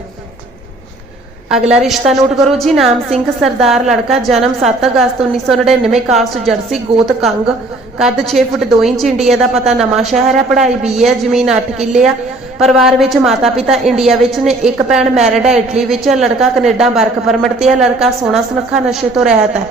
ਅਗਲਾ ਰਿਸ਼ਤਾ ਨੋਟ ਕਰੋ ਜੀ, ਨਾਮ ਸਿੰਘ, ਸਰਦਾਰ, ਲੜਕਾ, ਜਨਮ 7 ਅਗਸਤ 1999 ਕਾਸਟ, ਜਰਸੀ, ਗੋਤ, ਕੰਗ। ਕੱਦ 6 ਫੁੱਟ 2 ਇੰਚ, ਇੰਡੀਆ ਦਾ ਪਤਾ ਨਵਾਂ ਸ਼ਹਿਰ ਹੈ, ਪੜ੍ਹਾਈ ਬੀਏ ਜ਼ਮੀਨ 8 ਕਿੱਲੇ ਆ। ਪਰਿਵਾਰ ਵਿੱਚ ਮਾਤਾ ਪਿਤਾ ਇੰਡੀਆ ਵਿੱਚ ਨੇ, ਇੱਕ ਭੈਣ ਮੈਰਿਡ ਹੈ, ਇਟਲੀ ਵਿੱਚ ਲੜਕਾ ਕੈਨੇਡਾ ਵਰਕ ਪਰਮਿਟ ਤੇ ਹੈ, ਲੜਕਾ ਸੋਹਣਾ ਸੁਨੱਖਾ ਨਸ਼ੇ ਤੋਂ ਰਹਿਤ ਹੈ।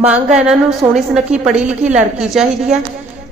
ਮੰਗ ਹੈ ਇਹਨਾਂ ਨੂੰ ਸੋਹਣੀ ਸੁਨੱਖੀ ਪੜ੍ਹੀ ਲਿਖੀ ਲੜਕੀ ਚਾਹੀਦੀ ਹੈ।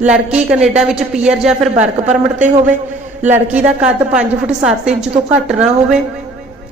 ਲੜਕੀ ਕੈਨੇਡਾ ਵਿੱਚ ਪੀਆਰ ਜਾਂ ਫਿਰ ਵਰਕ ਪਰਮਿਟ ਤੇ ਹੋਵੇ। ਲੜਕੀ ਦਾ ਕੱਦ 5 ਫੁੱਟ 7 ਇੰਚ ਤੋਂ ਘੱਟ ਨਾ ਹੋਵੇ।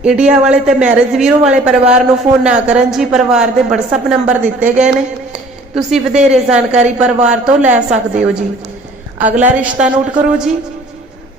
ਇੰਡੀਆ ਵਾਲੇ ਤੇ ਮੈਰਿਜ ਵੀਰੋ ਵਾਲੇ ਪਰਿਵਾਰ ਨੂੰ ਫੋਨ ਨਾ ਕਰਨ ਜੀ, ਪਰਿਵਾਰ ਦੇ WhatsApp ਨੰਬਰ ਦਿੱਤੇ ਗਏ ਨੇ। ਤੁਸੀਂ ਵਧੇਰੇ ਜਾਣਕਾਰੀ ਪਰਿਵਾਰ ਤੋਂ ਲੈ ਸਕਦੇ ਹੋ ਜੀ। ਅਗਲਾ ਰਿਸ਼ਤਾ ਨੋਟ ਕਰੋ ਜੀ।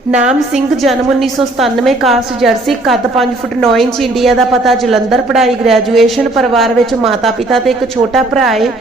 ਨਾਮ ਸਿੰਘ, ਜਨਮ 1997 ਕਾਸਟ ਜਰਸੀ, ਕੱਦ 5 ਫੁੱਟ 9 ਇੰਚ, ਇੰਡੀਆ ਦਾ ਪਤਾ, ਜਲੰਧਰ, ਪੜ੍ਹਾਈ ਗ੍ਰੈਜੂਏਸ਼ਨ ਪਰਿਵਾਰ ਵਿੱਚ ਮਾਤਾ ਪਿਤਾ ਤੇ ਇੱਕ ਛੋਟਾ ਭਰਾ ਹੈ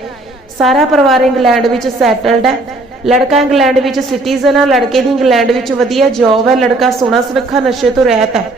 ਸਾਰਾ ਪਰਿਵਾਰ ਇੰਗਲੈਂਡ ਵਿੱਚ ਸੈਟਲਡ ਹੈ। ਲੜਕਾ ਇੰਗਲੈਂਡ ਵਿੱਚ ਸਿਟੀਜ਼ਨ ਹੈ ਲੜਕੇ ਦੀ ਇੰਗਲੈਂਡ ਵਿੱਚ ਵਧੀਆ ਜੌਬ ਹੈ। ਲੜਕਾ ਸੋਹਣਾ ਸੁਨੱਖਾ ਨਸ਼ੇ ਤੋਂ ਰਹਿਤ ਹੈ।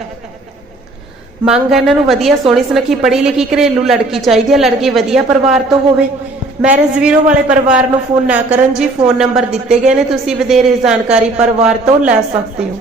ਮੰਗ ਇਹਨਾਂ ਨੂੰ ਵਧੀਆ ਸੋਹਣੀ ਸੁਨੱਖੀ ਪੜ੍ਹੀ ਲਿਖੀ ਘਰੇਲੂ ਲੜਕੀ ਚਾਹੀਦੀ ਹੈ, ਲੜਕੀ ਵਧੀਆ ਪਰਿਵਾਰ ਤੋਂ ਹੋਵੇ। ਮੈਰਿਜ ਵੀਰੋ ਵਾਲੇ ਪਰਿਵਾਰ ਨੂੰ ਫੋਨ ਨਾ ਕਰਨ ਜੀ ਫੋਨ ਨੰਬਰ ਦਿੱਤੇ ਗਏ ਨੇ, ਤੁਸੀਂ ਵਧੇਰੇ ਜਾਣਕਾਰੀ ਪਰਿਵਾਰ ਤੋਂ ਲੈ ਸਕਦੇ ਹੋ।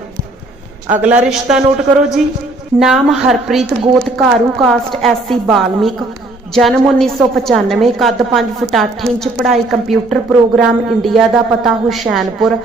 ਅਗਲਾ ਰਿਸ਼ਤਾ ਨੋਟ ਕਰੋ ਜੀ। ਨਾਮ ਹਰਪ੍ਰੀਤ ਗੋਤ ਘਾਰੂ ਕਾਸਟ ਐਸਸੀ ਬਾਲਮਿਕ। ਜਨਮ 1995 ਕੱਦ 5 ਫੁੱਟ 8 ਇੰਚ, ਪੜ੍ਹਾਈ ਕੰਪਿਊਟਰ ਪ੍ਰੋਗਰਾਮ ਇੰਡੀਆ ਦਾ ਪਤਾ ਹੁਸ਼ੈਨਪੁਰ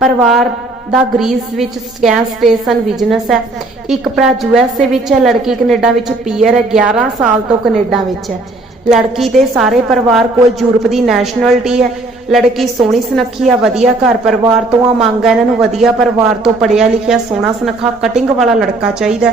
ਪਰਿਵਾਰ ਦਾ ਗ੍ਰੀਸ ਵਿੱਚ ਗੈਸ ਸਟੇਸ਼ਨ ਬਿਜ਼ਨਸ ਹੈ। ਇੱਕ ਭਰਾ ਯੂਐਸਏ ਵਿੱਚ ਹੈ, ਲੜਕੀ ਕੈਨੇਡਾ ਵਿੱਚ ਪੀਅਰ ਹੈ 11 ਸਾਲ ਤੋਂ ਕੈਨੇਡਾ ਵਿੱਚ ਹੈ। ਲੜਕੀ ਦੇ ਸਾਰੇ ਪਰਿਵਾਰ ਕੋਲ ਯੂਰਪ ਦੀ ਨੈਸ਼ਨੈਲਿਟੀ ਹੈ। ਲੜਕੀ ਸੋਹਣੀ ਸੁਨੱਖੀ ਆ, ਵਧੀਆ ਘਰ ਪਰਿਵਾਰ ਤੋਂ ਆ, ਮੰਗ ਹੈ ਇਹਨਾਂ ਨੂੰ ਵਧੀਆ ਪਰਿਵਾਰ ਤੋਂ ਪੜਿਆ ਲਿਖਿਆ, ਸੋਹਣਾ ਸੁਨੱਖਾ ਕਟਿੰਗ ਵਾਲਾ ਲੜਕਾ ਚਾਹੀਦਾ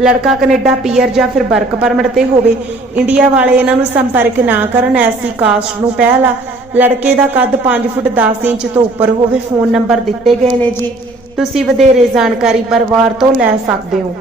ਲੜਕਾ ਕੈਨੇਡਾ ਪੀਅਰ ਜਾਂ ਫਿਰ ਵਰਕ ਪਰਮਿਟ ਤੇ ਹੋਵੇ ਇੰਡੀਆ ਵਾਲੇ ਇਹਨਾਂ ਨੂੰ ਸੰਪਰਕ ਨਾ ਕਰਨ, ਐਸੀ ਕਾਸਟ ਨੂੰ ਪਹਿਲਾ ਲੜਕੇ ਦਾ ਕੱਦ 5 ਫੁੱਟ 10 ਇੰਚ ਤੋਂ ਉੱਪਰ ਹੋਵੇ ਫੋਨ ਨੰਬਰ ਦਿੱਤੇ ਗਏ ਨੇ ਜੀ। ਤੁਸੀਂ ਵਧੇਰੇ ਜਾਣਕਾਰੀ ਪਰਿਵਾਰ ਤੋਂ ਲੈ ਸਕਦੇ ਹੋ।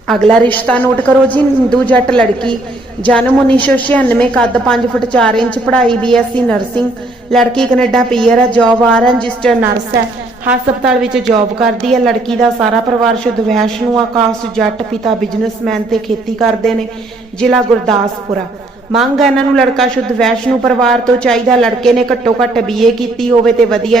ਅਗਲਾ ਰਿਸ਼ਤਾ ਨੋਟ ਕਰੋ ਜੀ, ਹਿੰਦੂ ਜੱਟ ਲੜਕੀ, ਜਨਮ 1996 ਕੱਦ 5 ਫੁੱਟ 4 ਇੰਚ, ਪੜ੍ਹਾਈ ਬੀਐਸਸੀ ਨਰਸਿੰਗ, ਲੜਕੀ ਕੈਨੇਡਾ ਪੀਅਰ ਹੈ, ਜੌਬ ਆਰ ਰਜਿਸਟਰ ਨਰਸ ਹੈ, ਹਸਪਤਾਲ ਵਿੱਚ ਜੌਬ ਕਰਦੀ ਹੈ, ਲੜਕੀ ਦਾ ਸਾਰਾ ਪਰਿਵਾਰ ਸ਼ੁੱਧ ਵੈਸ਼ਨੂ ਆਕਾਸ਼ ਜੱਟ, ਪਿਤਾ ਬਿਜ਼ਨਸਮੈਨ ਤੇ ਖੇਤੀ ਕਰਦੇ ਨੇ, ਜ਼ਿਲ੍ਹਾ ਗੁਰਦਾਸਪੁਰਾ ਮੰਗ ਹੈ ਇਹਨਾਂ ਨੂੰ ਲੜਕਾ ਸ਼ੁੱਧ ਵੈਸ਼ਨੂ ਪਰਿਵਾਰ ਤੋਂ ਚਾਹੀਦਾ। ਲੜਕੇ ਨੇ ਘੱਟੋ ਘੱਟ ਬੀਏ ਕੀਤੀ ਹੋਵੇ ਤੇ ਵਧੀਆ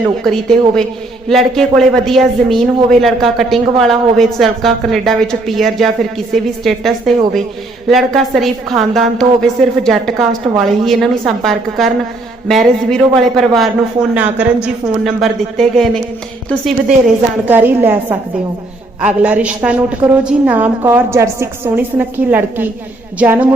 ਨੌਕਰੀ ਤੇ ਹੋਵੇ। ਲੜਕੇ ਕੋਲੇ ਵਧੀਆ ਜ਼ਮੀਨ ਹੋਵੇ, ਲੜਕਾ ਕਟਿੰਗ ਵਾਲਾ ਹੋਵੇ, ਲੜਕਾ ਕੈਨੇਡਾ ਵਿੱਚ ਪੀਅਰ ਜਾਂ ਫਿਰ ਕਿਸੇ ਵੀ ਸਟੇਟਸ ਤੇ ਹੋਵੇ। ਲੜਕਾ ਸ਼ਰੀਫ ਖਾਨਦਾਨ ਤੋਂ ਹੋਵੇ, ਸਿਰਫ ਜੱਟ ਕਾਸਟ ਵਾਲੇ ਹੀ ਇਹਨਾਂ ਨੂੰ ਸੰਪਰਕ ਕਰਨ। ਮੈਰਿਜ ਬਿਊਰੋ ਵਾਲੇ ਪਰਿਵਾਰ ਨੂੰ ਫੋਨ ਨਾ ਕਰਨ ਜੀ ਫੋਨ ਨੰਬਰ ਦਿੱਤੇ ਗਏ ਨੇ। ਤੁਸੀਂ ਵਧੇਰੇ ਜਾਣਕਾਰੀ ਲੈ ਸਕਦੇ ਹੋ। ਅਗਲਾ ਰਿਸ਼ਤਾ ਨੋਟ ਕਰੋ ਜੀ, ਨਾਮ ਕੌਰ ਜਰਸਿਕ ਸੋਹਣੀ ਸੁਨੱਖੀ ਲੜਕੀ, ਜਨਮ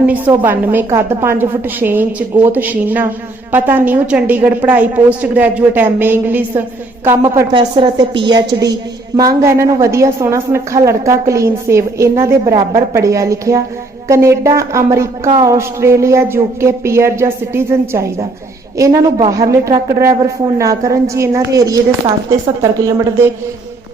1992 ਕੱਦ 5 ਫੁੱਟ 6 ਇੰਚ, ਗੋਤ ਸ਼ੀਨਾ, ਪਤਾ ਨਿਊ ਚੰਡੀਗੜ੍ਹ ਪੜ੍ਹਾਈ, ਪੋਸਟ ਗ੍ਰੈਜੂਏਟ ਐਮਏ ਇੰਗਲਿਸ਼, ਕੰਮ ਪ੍ਰੋਫੈਸਰ ਅਤੇ ਡੀ, ਮੰਗ ਇਹਨਾਂ ਨੂੰ ਵਧੀਆ ਸੋਹਣਾ ਸੁਨੱਖਾ ਲੜਕਾ, ਕਲੀਨ ਸੇਵ, ਇਹਨਾਂ ਦੇ ਬਰਾਬਰ ਪੜਿਆ ਲਿਖਿਆ, Canada, America, Australia UK PR ਜਾਂ ਸਿਟੀਜ਼ਨ ਚਾਹੀਦਾ। ਇਹਨਾਂ ਨੂੰ ਬਾਹਰਲੇ ਟਰੱਕ ਡਰਾਈਵਰ ਫੋਨ ਨਾ ਕਰਨ ਜੀ, ਇਹਨਾਂ ਦੇ ਏਰੀਏ ਦੇ 60 ਤੇ 70 ਕਿਲੋਮੀਟਰ ਦੇ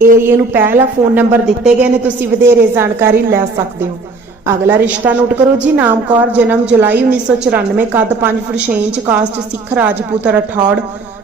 ਏਰੀਏ ਨੂੰ ਪਹਿਲਾ ਫੋਨ ਨੰਬਰ ਦਿੱਤੇ ਗਏ ਨੇ, ਤੁਸੀਂ ਵਧੇਰੇ ਜਾਣਕਾਰੀ ਲੈ ਸਕਦੇ ਹੋ। ਅਗਲਾ ਰਿਸ਼ਤਾ ਨੋਟ ਕਰੋ ਜੀ, ਨਾਮ ਕੌਰ, ਜਨਮ ਜੁਲਾਈ 1994 ਕੱਦ 5 foot 6 inch, caste Sikh Rajput Rathore,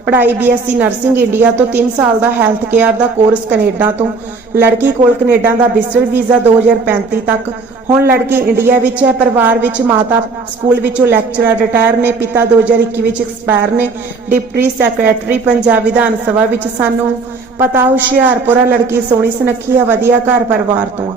ਪੜ੍ਹਾਈ ਬੀਐਸਸੀ ਨਰਸਿੰਗ ਇੰਡੀਆ ਤੋਂ 3 ਸਾਲ ਦਾ ਹੈਲਥ ਕੇਅਰ ਦਾ ਕੋਰਸ ਕੈਨੇਡਾ ਤੋਂ। ਲੜਕੀ ਕੋਲ ਕੈਨੇਡਾ ਦਾ ਵਿਜ਼ਟਰ ਵੀਜ਼ਾ 2035 ਤੱਕ। ਹੁਣ ਲੜਕੀ ਇੰਡੀਆ ਵਿੱਚ ਹੈ, ਪਰਿਵਾਰ ਵਿੱਚ ਮਾਤਾ ਸਕੂਲ ਵਿੱਚੋਂ ਲੈਕਚਰਰ ਰਿਟਾਇਰ ਨੇ, ਪਿਤਾ 2021 ਵਿੱਚ ਐਕਸਪਾਇਰ ਨੇ, ਡਿਪਟੀ ਸੈਕਟਰੀ, ਪੰਜਾਬ ਵਿਧਾਨ ਸਭਾ ਵਿੱਚ ਸਾਨੂੰ ਪਤਾ ਹੁਸ਼ਿਆਰਪੁਰਾ ਲੜਕੀ ਸੋਹਣੀ ਸੁਨੱਖੀ ਆ, ਵਧੀਆ ਘਰ ਪਰਿਵਾਰ ਤੋਂ ਆ।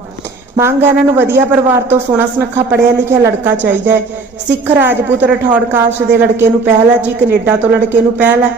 ਮੰਗ ਇਹਨਾਂ ਨੂੰ ਵਧੀਆ ਪਰਿਵਾਰ ਤੋਂ ਸੋਹਣਾ ਸੁਨੱਖਾ ਪੜਿਆ ਲਿਖਿਆ ਲੜਕਾ ਚਾਹੀਦਾ ਹੈ। ਸਿੱਖ ਰਾਜਪੂਤ ਰਠੌੜ ਕਾਸ਼ ਦੇ ਲੜਕੇ ਨੂੰ ਪਹਿਲ ਹੈ ਜੀ ਕੈਨੇਡਾ ਤੋਂ ਲੜਕੇ ਨੂੰ ਪਹਿਲ ਹੈ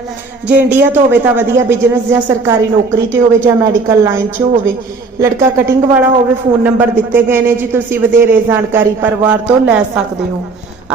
ਜੇ ਇੰਡੀਆ ਤੋਂ ਹੋਵੇ ਤਾਂ ਵਧੀਆ ਬਿਜ਼ਨਸ ਜਾਂ ਸਰਕਾਰੀ ਨੌਕਰੀ ਤੇ ਹੋਵੇ ਜਾਂ ਮੈਡੀਕਲ ਲਾਈਨ 'ਚ ਹੋਵੇ। ਲੜਕਾ ਕਟਿੰਗ ਵਾਲਾ ਹੋਵੇ, ਫੋਨ ਨੰਬਰ ਦਿੱਤੇ ਗਏ ਨੇ ਜੀ, ਤੁਸੀਂ ਵਧੇਰੇ ਜਾਣਕਾਰੀ ਪਰਿਵਾਰ ਤੋਂ ਲੈ ਸਕਦੇ ਹੋ।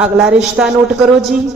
ਅਗਲਾ ਰਿਸ਼ਤਾ ਨੋਟ ਕਰੋ ਜੀ।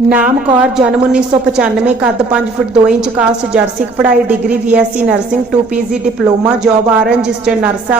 ਨਾਮ ਕੌਰ, ਜਨਮ 1995 ਕੱਦ 5 ਫੁੱਟ 2 ਇੰਚ ਕਾਸਟ ਜਰਸਿਕ ਪੜ੍ਹਾਈ degree BSc nursing 2 PG diploma job R register nurse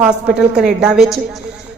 hospital Canada ਵਿੱਚ।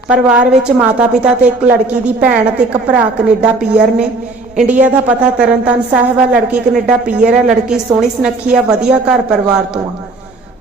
ਪਰਿਵਾਰ ਵਿੱਚ ਮਾਤਾ ਪਿਤਾ ਤੇ ਇੱਕ ਲੜਕੀ ਦੀ ਭੈਣ ਤੇ ਇੱਕ ਭਰਾ ਕੈਨੇਡਾ ਪੀਅਰ ਨੇ। ਇੰਡੀਆ ਦਾ ਪਤਾ ਤਰਨਤਨ ਸਾਹਿਬ ਹੈ ਲੜਕੀ ਕੈਨੇਡਾ ਪੀਅਰ ਹੈ ਲੜਕੀ ਸੋਹਣੀ ਸੁਨੱਖੀ ਆ, ਵਧੀਆ ਘਰ ਪਰਿਵਾਰ ਤੋਂ ਆ।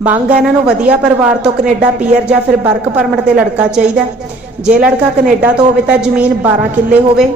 ਮੰਗ ਹੈ ਇਹਨਾਂ ਨੂੰ ਵਧੀਆ ਪਰਿਵਾਰ ਤੋਂ ਕੈਨੇਡਾ ਪੀਅਰ ਜਾਂ ਫਿਰ ਵਰਕ ਪਰਮਿਟ ਤੇ ਲੜਕਾ ਚਾਹੀਦਾ। ਜੇ ਲੜਕਾ ਕੈਨੇਡਾ ਤੋਂ ਹੋਵੇ ਤਾਂ ਜ਼ਮੀਨ 12 ਕਿੱਲੇ ਹੋਵੇ।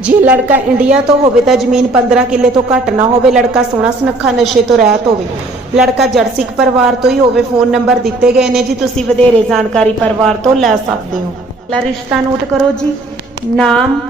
ਜੇ ਲੜਕਾ ਇੰਡੀਆ ਤੋਂ ਹੋਵੇ ਤਾਂ ਜ਼ਮੀਨ 15 ਕਿੱਲੇ ਤੋਂ ਘੱਟ ਨਾ ਹੋਵੇ, ਲੜਕਾ ਸੋਹਣਾ ਸੁਨੱਖਾ ਨਸ਼ੇ ਤੋਂ ਰਹਿਤ ਹੋਵੇ। ਲੜਕਾ ਜਰਸਿਕ ਪਰਿਵਾਰ ਤੋਂ ਹੀ ਹੋਵੇ, ਫੋਨ ਨੰਬਰ ਦਿੱਤੇ ਗਏ ਨੇ ਜੀ, ਤੁਸੀਂ ਵਧੇਰੇ ਜਾਣਕਾਰੀ ਪਰਿਵਾਰ ਤੋਂ ਲੈ ਸਕਦੇ ਹੋ। ਅਗਲਾ ਰਿਸ਼ਤਾ ਨੋਟ ਕਰੋ ਜੀ। ਨਾਮ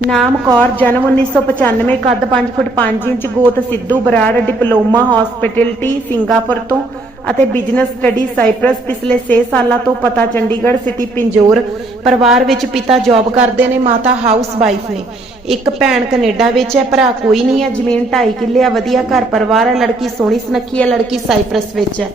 ਨਾਮ ਕੌਰ, ਜਨਮ 1995 ਕੱਦ 5 ਫੁੱਟ 5 ਇੰਚ, ਗੋਤ Sidhu Brar, diploma hospitality Singapore ਤੋਂ ਅਤੇ ਬਿਜ਼ਨਸ ਸਟੱਡੀ ਸਾਈਪ੍ਰਸ ਪਿਛਲੇ 6 ਸਾਲਾਂ ਤੋਂ ਪਤਾ ਚੰਡੀਗੜ੍ਹ ਸਿਟੀ ਪਿੰਜੋਰ, ਪਰਿਵਾਰ ਵਿੱਚ ਪਿਤਾ ਜੌਬ ਕਰਦੇ ਨੇ, ਮਾਤਾ ਹਾਊਸ ਵਾਈਫ ਨੇ। ਇੱਕ ਭੈਣ ਕੈਨੇਡਾ ਵਿੱਚ ਹੈ, ਭਰਾ ਕੋਈ ਨਹੀਂ ਹੈ, ਜ਼ਮੀਨ 2.5 ਕਿੱਲੇ ਆ, ਵਧੀਆ ਘਰ ਪਰਿਵਾਰ ਹੈ, ਲੜਕੀ ਸੋਹਣੀ ਸੁਨੱਖੀ ਹੈ, ਲੜਕੀ ਸਾਈਪ੍ਰਸ ਵਿੱਚ ਹੈ।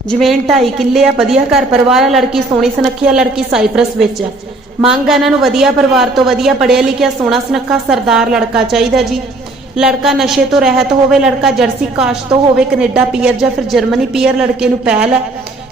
ਜ਼ਮੀਨ 2.5 ਕਿੱਲੇ ਆ, ਵਧੀਆ ਘਰ ਪਰਿਵਾਰ ਹੈ ਲੜਕੀ ਸੋਹਣੀ ਸੁਨੱਖੀ ਹੈ ਲੜਕੀ ਸਾਈਪ੍ਰਸ ਵਿੱਚ ਹੈ ਮੰਗ ਹੈ ਇਹਨਾਂ ਨੂੰ ਵਧੀਆ ਪਰਿਵਾਰ ਤੋਂ ਵਧੀਆ ਪੜ੍ਹਿਆ ਲਿਖਿਆ, ਸੋਹਣਾ ਸੁਨੱਖਾ, ਸਰਦਾਰ ਲੜਕਾ ਚਾਹੀਦਾ ਜੀ। ਲੜਕਾ ਨਸ਼ੇ ਤੋਂ ਰਹਿਤ ਹੋਵੇ, ਲੜਕਾ ਜਰਸੀ ਕਾਸ਼ ਤੋਂ ਹੋਵੇ, ਕੈਨੇਡਾ ਪੀਅਰ ਜਾਂ ਫਿਰ ਜਰਮਨੀ ਪੀਅਰ ਲੜਕੇ ਨੂੰ ਪਹਿਲ ਹੈ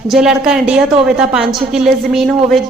ਜੇ ਲੜਕਾ ਇੰਡੀਆ ਤੋਂ ਹੋਵੇ ਤਾਂ 5-6 ਕਿੱਲੇ ਜ਼ਮੀਨ ਹੋਵੇ,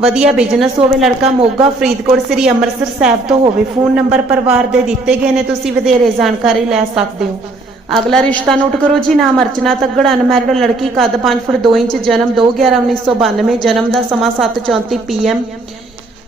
ਵਧੀਆ ਬਿਜ਼ਨਸ ਹੋਵੇ, ਲੜਕਾ ਮੋਗਾ, ਫਰੀਦਕੋਟ, ਸ੍ਰੀ ਅੰਮ੍ਰਿਤਸਰ ਸਾਹਿਬ ਤੋਂ ਹੋਵੇ, ਫੋਨ ਨੰਬਰ ਪਰਿਵਾਰ ਦੇ ਦਿੱਤੇ ਗਏ ਨੇ, ਤੁਸੀਂ ਵਧੇਰੇ ਜਾਣਕਾਰੀ ਲੈ ਸਕਦੇ ਹੋ। ਅਗਲਾ ਰਿਸ਼ਤਾ ਨੋਟ ਕਰੋ ਜੀ, ਨਾਮ ਅਰਚਨਾ ਤੱਗੜ, ਅਨਮੈਰਿਡ ਲੜਕੀ, ਕੱਦ 5 ਫੁੱਟ 2 ਇੰਚ, ਜਨਮ 2/11/1992 ਜਨਮ ਦਾ ਸਮਾਂ 7:34 ਪੀਐਮ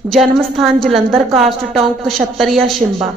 ਜਨਮ ਸਥਾਨ ਜਲੰਧਰ, ਕਾਸਟ ਟੌਂਕ ਕਸ਼ਤਰੀਆ ਸ਼ਿੰਬਾ।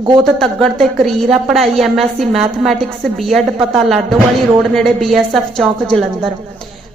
ਗੋਤ ਤੱਗੜ ਤੇ ਕਰੀਰ ਆ, ਪੜ੍ਹਾਈ ਐਮਐਸਸੀ ਮੈਥਮੈਟਿਕਸ, ਬੀਐਡ, ਪਤਾ ਲਾਡੋ ਵਾਲੀ ਰੋਡ ਨੇੜੇ ਬੀਐਸਐਫ ਚੌਂਕ, ਜਲੰਧਰ।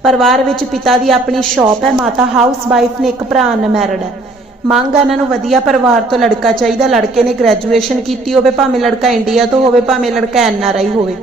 ਪਰਿਵਾਰ ਵਿੱਚ ਪਿਤਾ ਦੀ ਆਪਣੀ ਸ਼ਾਪ ਹੈ, ਮਾਤਾ ਹਾਊਸ ਵਾਈਫ ਨੇ ਇੱਕ ਭਰਾ ਅਨਮੈਰਿਡ ਹੈ। ਮੰਗ ਹੈ ਇਹਨਾਂ ਨੂੰ ਵਧੀਆ ਪਰਿਵਾਰ ਤੋਂ ਲੜਕਾ ਚਾਹੀਦਾ, ਲੜਕੇ ਨੇ ਗ੍ਰੈਜੂਏਸ਼ਨ ਕੀਤੀ ਹੋਵੇ, ਭਾਵੇਂ ਲੜਕਾ ਇੰਡੀਆ ਤੋਂ ਹੋਵੇ, ਭਾਵੇਂ ਲੜਕਾ ਐਨਆਰਆਈ ਹੋਵੇ।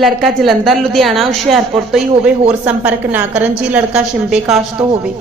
ਲੜਕਾ ਜਲੰਧਰ, ਲੁਧਿਆਣਾ, ਹੁਸ਼ਿਆਰਪੁਰ ਤੋਂ ਹੀ ਹੋਵੇ, ਹੋਰ ਸੰਪਰਕ ਨਾ ਕਰਨ ਜੀ, ਲੜਕਾ ਸ਼ਿੰਬੇ ਕਾਸ਼ ਤੋਂ ਹੋਵੇ।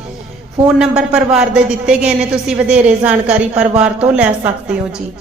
ਫੋਨ ਨੰਬਰ ਪਰਿਵਾਰ ਦੇ ਦਿੱਤੇ ਗਏ ਨੇ, ਤੁਸੀਂ ਵਧੇਰੇ ਜਾਣਕਾਰੀ ਪਰਿਵਾਰ ਤੋਂ ਲੈ ਸਕਦੇ ਹੋ ਜੀ।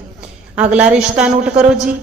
ਅਗਲਾ ਰਿਸ਼ਤਾ ਨੋਟ ਕਰੋ ਜੀ।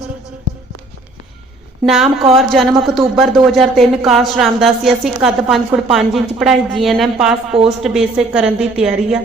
ਨਾਮ ਕੌਰ, ਜਨਮ ਅਕਤੂਬਰ 2003 ਕਾਸਟ ਰਾਮਦਾਸੀਆ ਸੀ ਕੱਦ 5 ਫੁੱਟ 5 ਇੰਚ ਪੜ੍ਹਾਈ ਜੀਐਨਐਮ ਪਾਸ ਪੋਸਟ ਬੇਸਿਕ ਕਰਨ ਦੀ ਤਿਆਰੀ ਆ।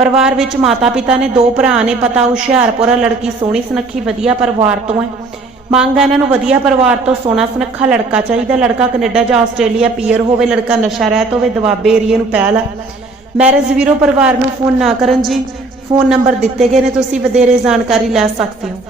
ਪਰਿਵਾਰ ਵਿੱਚ ਮਾਤਾ ਪਿਤਾ ਨੇ ਦੋ ਭਰਾ ਨੇ, ਪਤਾ ਹੁਸ਼ਿਆਰਪੁਰਾ ਲੜਕੀ ਸੋਹਣੀ ਸੁਨੱਖੀ, ਵਧੀਆ ਪਰਿਵਾਰ ਤੋਂ ਹੈ। ਮੰਗ ਹੈ ਇਹਨਾਂ ਨੂੰ ਵਧੀਆ ਪਰਿਵਾਰ ਤੋਂ ਸੋਹਣਾ ਸੁਨੱਖਾ ਲੜਕਾ ਚਾਹੀਦਾ। ਲੜਕਾ ਕੈਨੇਡਾ ਜਾਂ ਆਸਟ੍ਰੇਲੀਆ ਪੀਅਰ ਹੋਵੇ, ਲੜਕਾ ਨਸ਼ਾ ਰਹਿਤ ਹੋਵੇ ਦਵਾਬੇ ਏਰੀਏ ਨੂੰ ਪਹਿਲ ਹੈ ਮੈਰਿਜ ਵੀਰੋ, ਪਰਿਵਾਰ ਨੂੰ ਫੋਨ ਨਾ ਕਰਨ ਜੀ। ਫੋਨ ਨੰਬਰ ਦਿੱਤੇ ਗਏ ਨੇ, ਤੁਸੀਂ ਵਧੇਰੇ ਜਾਣਕਾਰੀ ਲੈ ਸਕਦੇ ਹੋ।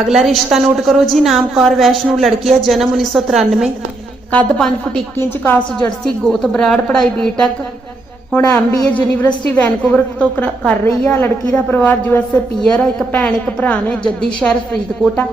ਅਗਲਾ ਰਿਸ਼ਤਾ ਨੋਟ ਕਰੋ ਜੀ। ਨਾਮ ਕੌਰ ਵੈਸ਼ਨੂ, ਲੜਕੀ ਹੈ, ਜਨਮ 1993 ਕੱਦ 5 ਫੁੱਟ 1 ਇੰਚ, ਕਾਸਟ ਜਰਸੀ, ਗੋਤ ਬਰਾੜ, ਪੜ੍ਹਾਈ ਬੀਟੈਕ। ਹੁਣ ਐਮਬੀਏ ਯੂਨੀਵਰਸਿਟੀ ਵੈਨਕੂਵਰ ਤੋਂ ਕਰ ਰਹੀ ਆ। ਲੜਕੀ ਦਾ ਪਰਿਵਾਰ ਯੂਐਸਏ ਪੀਆਰ ਆ, ਇੱਕ ਭੈਣ, ਇੱਕ ਭਰਾ ਨੇ, ਜੱਦੀ ਸ਼ਹਿਰ ਫਰੀਦਕੋਟ ਆ।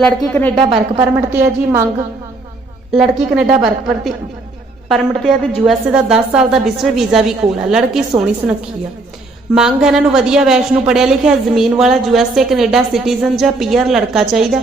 ਲੜਕੀ ਕੈਨੇਡਾ ਵਰਕ ਪਰਮਿਟ ਤੇ ਆ ਜੀ, ਮੰਗ। ਲੜਕੀ ਕੈਨੇਡਾ ਵਰਕ ਪਰਮਿਟ ਤੇ ਆ ਤੇ ਯੂਐਸਏ ਦਾ 10 ਸਾਲ ਦਾ ਵਿਜ਼ਟਰ ਵੀਜ਼ਾ ਵੀ ਕੋਲ ਆ। ਲੜਕੀ ਸੋਹਣੀ ਸੁਨੱਖੀ ਆ। ਮੰਗ ਇਹਨਾਂ ਨੂੰ ਵਧੀਆ ਵੈਸ਼ ਨੂੰ ਪੜਿਆ ਲਿਖਿਆ, ਜ਼ਮੀਨ ਵਾਲਾ ਯੂਐਸਏ ਕੈਨੇਡਾ ਸਿਟੀਜ਼ਨ ਜਾਂ ਪੀਆਰ ਲੜਕਾ ਚਾਹੀਦਾ।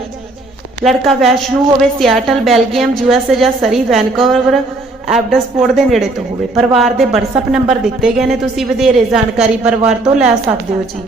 ਲੜਕਾ ਵੈਸ਼ ਨੂੰ ਹੋਵੇ ਸਿਆਟਲ ਬੈਲਜੀਅਮ ਯੂਐਸਏ ਜਾਂ ਸਰੀ ਵੈਨਕੂਵਰ ਐਬਡਸਪੋਰਟ ਦੇ ਨੇੜੇ ਤੋਂ ਹੋਵੇ। ਪਰਿਵਾਰ ਦੇ WhatsApp ਨੰਬਰ ਦਿੱਤੇ ਗਏ ਨੇ, ਤੁਸੀਂ ਵਧੇਰੇ ਜਾਣਕਾਰੀ ਪਰਿਵਾਰ ਤੋਂ ਲੈ ਸਕਦੇ ਹੋ ਜੀ।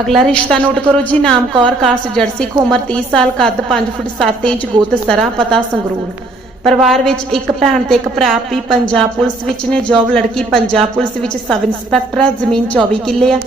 ਅਗਲਾ ਰਿਸ਼ਤਾ ਨੋਟ ਕਰੋ ਜੀ, ਨਾਮ ਕੌਰ, ਕਾਸਟ ਜਰਸੀ ਉਮਰ 30 ਸਾਲ, ਕੱਦ 5 ਫੁੱਟ 7 ਇੰਚ, ਗੋਤ ਸਰਾ, ਪਤਾ ਸੰਗਰੂਰ। ਪਰਿਵਾਰ ਵਿੱਚ ਇੱਕ ਭੈਣ ਤੇ ਇੱਕ ਭਰਾ ਵੀ ਪੰਜਾਬ ਪੁਲਿਸ ਵਿੱਚ ਨੇ, ਜੌਬ ਲੜਕੀ ਪੰਜਾਬ ਪੁਲਿਸ ਵਿੱਚ ਸਬ ਇੰਸਪੈਕਟਰ ਹੈ, ਜ਼ਮੀਨ 24 ਕਿੱਲੇ ਆ।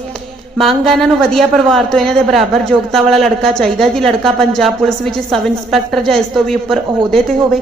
ਮੰਗ ਹੈ ਇਹਨਾਂ ਨੂੰ ਵਧੀਆ ਪਰਿਵਾਰ ਤੋਂ ਇਹਨਾਂ ਦੇ ਬਰਾਬਰ ਯੋਗਤਾ ਵਾਲਾ ਲੜਕਾ ਚਾਹੀਦਾ, ਜੀ ਲੜਕਾ ਪੰਜਾਬ ਪੁਲਿਸ ਵਿੱਚ ਸਬ ਇੰਸਪੈਕਟਰ ਜਾਂ ਇਸ ਤੋਂ ਵੀ ਉੱਪਰ ਅਹੁਦੇ ਤੇ ਹੋਵੇ।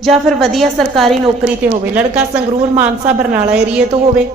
ਜਾਂ ਫਿਰ ਵਧੀਆ ਸਰਕਾਰੀ ਨੌਕਰੀ ਤੇ ਹੋਵੇ, ਲੜਕਾ ਸੰਗਰੂਰ ਮਾਨਸਾ ਬਰਨਾਲਾ ਏਰੀਏ ਤੋਂ ਹੋਵੇ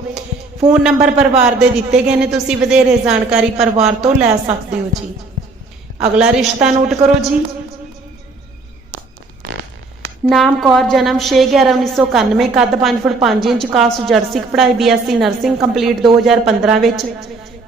ਫੋਨ ਨੰਬਰ ਪਰਿਵਾਰ ਦੇ ਦਿੱਤੇ ਗਏ ਨੇ, ਤੁਸੀਂ ਵਧੇਰੇ ਜਾਣਕਾਰੀ ਪਰਿਵਾਰ ਤੋਂ ਲੈ ਸਕਦੇ ਹੋ ਜੀ। ਅਗਲਾ ਰਿਸ਼ਤਾ ਨੋਟ ਕਰੋ ਜੀ। ਨਾਮ ਕੌਰ, ਜਨਮ 6/11/1991 ਕੱਦ 5 ਫੁੱਟ 5 ਇੰਚ ਕਾਸਟ ਜਰਸਿਕ ਪੜ੍ਹਾਈ ਬੀਐਸਸੀ ਨਰਸਿੰਗ, ਕੰਪਲੀਟ 2015 ਵਿੱਚ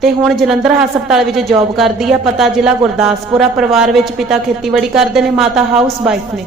ਤੇ ਹੁਣ ਜਲੰਧਰ ਹਸਪਤਾਲ ਵਿੱਚ ਜੌਬ ਕਰਦੀ ਆ, ਪਤਾ ਜ਼ਿਲ੍ਹਾ ਗੁਰਦਾਸਪੁਰ ਆ, ਪਰਿਵਾਰ ਵਿੱਚ ਪਿਤਾ ਖੇਤੀਬਾੜੀ ਕਰਦੇ ਨੇ, ਮਾਤਾ ਹਾਊਸ ਵਾਈਫ ਨੇ।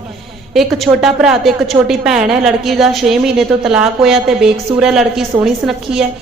ਇੱਕ ਛੋਟਾ ਭਰਾ ਤੇ ਇੱਕ ਛੋਟੀ ਭੈਣ ਹੈ। ਲੜਕੀ ਦਾ 6 ਮਹੀਨੇ ਤੋਂ ਤਲਾਕ ਹੋਇਆ ਤੇ ਬੇਕਸੂਰ ਹੈ। ਲੜਕੀ ਸੋਹਣੀ ਸੁਨੱਖੀ ਹੈ।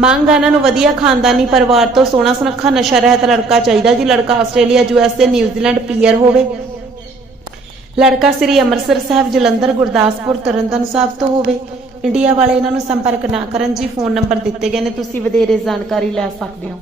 ਮੰਗ ਆ ਇਹਨਾਂ ਨੂੰ ਵਧੀਆ ਖਾਨਦਾਨੀ ਪਰਿਵਾਰ ਤੋਂ ਸੋਹਣਾ ਸੁਨੱਖਾ ਨਸ਼ਾ ਰਹਿਤ ਲੜਕਾ ਚਾਹੀਦਾ ਜੀ। ਲੜਕਾ ਆਸਟ੍ਰੇਲੀਆ ਯੂਐਸਏ ਨਿਊਜ਼ੀਲੈਂਡ ਪੀਆਰ ਹੋਵੇ। ਲੜਕਾ ਸ੍ਰੀ ਅੰਮ੍ਰਿਤਸਰ ਸਾਹਿਬ, ਜਲੰਧਰ, ਗੁਰਦਾਸਪੁਰ, ਤਰਨਤਾਰਨ ਸਾਹਿਬ ਤੋਂ ਹੋਵੇ। ਇੰਡੀਆ ਵਾਲੇ ਇਹਨਾਂ ਨੂੰ ਸੰਪਰਕ ਨਾ ਕਰਨ ਜੀ। ਫੋਨ ਨੰਬਰ ਦਿੱਤੇ ਗਏ ਨੇ। ਤੁਸੀਂ ਵਧੇਰੇ ਜਾਣਕਾਰੀ ਲੈ ਸਕਦੇ ਹੋ।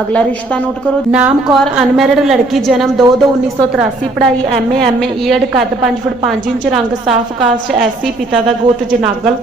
ਅਗਲਾ ਰਿਸ਼ਤਾ ਨੋਟ ਕਰੋ। ਨਾਮ ਕੌਰ, ਅਨਮੈਰਿਡ ਲੜਕੀ, ਜਨਮ 2/2/1983 ਪੜ੍ਹਾਈ ਐਮਏ ਐਮਏ ਈਐਡ ਕੱਦ 5 ਫੁੱਟ 5 ਇੰਚ, ਰੰਗ ਸਾਫ਼, ਕਾਸਟ ਐਸਸੀ ਪਿਤਾ ਦਾ ਗੋਤ ਜਨਾਗਲ।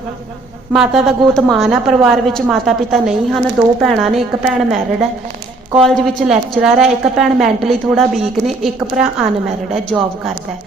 ਮਾਤਾ ਦਾ ਗੋਤ ਮਾਨ ਆ, ਪਰਿਵਾਰ ਵਿੱਚ ਮਾਤਾ ਪਿਤਾ ਨਹੀਂ ਹਨ, ਦੋ ਭੈਣਾਂ ਨੇ, ਇੱਕ ਭੈਣ ਮੈਰਿਡ ਹੈ। ਕਾਲਜ ਵਿੱਚ ਲੈਕਚਰਰ ਹੈ, ਇੱਕ ਭੈਣ ਮੈਂਟਲੀ ਥੋੜਾ ਵੀਕ ਨੇ, ਇੱਕ ਭਰਾ ਅਨਮੈਰਿਡ ਹੈ, ਜੌਬ ਕਰਦਾ ਹੈ।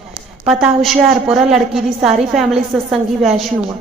ਪਤਾ ਹੁਸ਼ਿਆਰਪੁਰ ਆ, ਲੜਕੀ ਦੀ ਸਾਰੀ ਫੈਮਿਲੀ ਸਤਸੰਗੀ ਵੈਸ਼ਨੂ ਆ।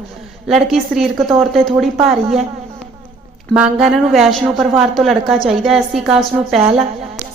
ਲੜਕੀ ਸਰੀਰਕ ਤੌਰ ਤੇ ਥੋੜੀ ਭਾਰੀ ਹੈ ਮੰਗ ਇਹਨਾਂ ਨੂੰ ਵੈਸ਼ਨੂ ਪਰਿਵਾਰ ਤੋਂ ਲੜਕਾ ਚਾਹੀਦਾ ਐਸੀ ਕਾਸਟ ਨੂੰ ਪਹਿਲ ਆ।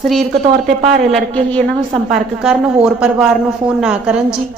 ਸਰੀਰਕ ਤੌਰ ਤੇ ਭਾਰੇ ਲੜਕੇ ਹੀ ਇਹਨਾਂ ਨੂੰ ਸੰਪਰਕ ਕਰਨ, ਹੋਰ ਪਰਿਵਾਰ ਨੂੰ ਫੋਨ ਨਾ ਕਰਨ ਜੀ।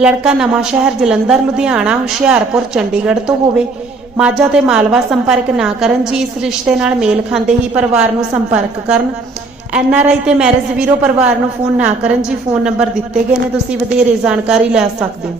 ਲੜਕਾ ਨਵਾਂ ਸ਼ਹਿਰ ਜਲੰਧਰ, ਲੁਧਿਆਣਾ, ਹੁਸ਼ਿਆਰਪੁਰ, ਚੰਡੀਗੜ੍ਹ ਤੋਂ ਹੋਵੇ। ਮਾਝਾ ਤੇ ਮਾਲਵਾ ਸੰਪਰਕ ਨਾ ਕਰਨ ਜੀ। ਇਸ ਰਿਸ਼ਤੇ ਨਾਲ ਮੇਲ ਖਾਂਦੇ ਹੀ ਪਰਿਵਾਰ ਨੂੰ ਸੰਪਰਕ ਕਰਨ। ਐਨ ਆਰ ਆਈ ਤੇ ਮੈਰਿਜ ਵੀਰੋ ਪਰਿਵਾਰ ਨੂੰ ਫੋਨ ਨਾ ਕਰਨ ਜੀ। ਫੋਨ ਨੰਬਰ ਦਿੱਤੇ ਗਏ ਨੇ। ਤੁਸੀਂ ਵਧੇਰੇ ਜਾਣਕਾਰੀ ਲੈ ਸਕਦੇ ਹੋ।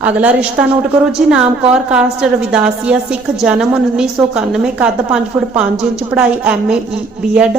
ਅਗਲਾ ਰਿਸ਼ਤਾ ਨੋਟ ਕਰੋ ਜੀ, ਨਾਮ ਕੌਰ, ਕਾਸਟ, ਰਵਿਦਾਸੀਆ ਸਿੱਖ, ਜਨਮ 1991 ਕੱਦ 5 ਫੁੱਟ 5 ਇੰਚ, ਪੜ੍ਹਾਈ MA BEd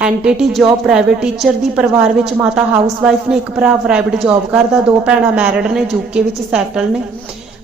NTT job, private teacher ਦੀ ਪਰਿਵਾਰ ਵਿੱਚ ਮਾਤਾ ਹਾਊਸ ਨੇ ਇੱਕ ਭਰਾ, ਪ੍ਰਾਈਵੇਟ ਜੌਬ ਕਰਦਾ, ਦੋ ਭੈਣਾਂ ਮੈਰਿਡ ਨੇ, ਯੂਕੇ ਵਿੱਚ ਸੈਟਲ ਨੇ।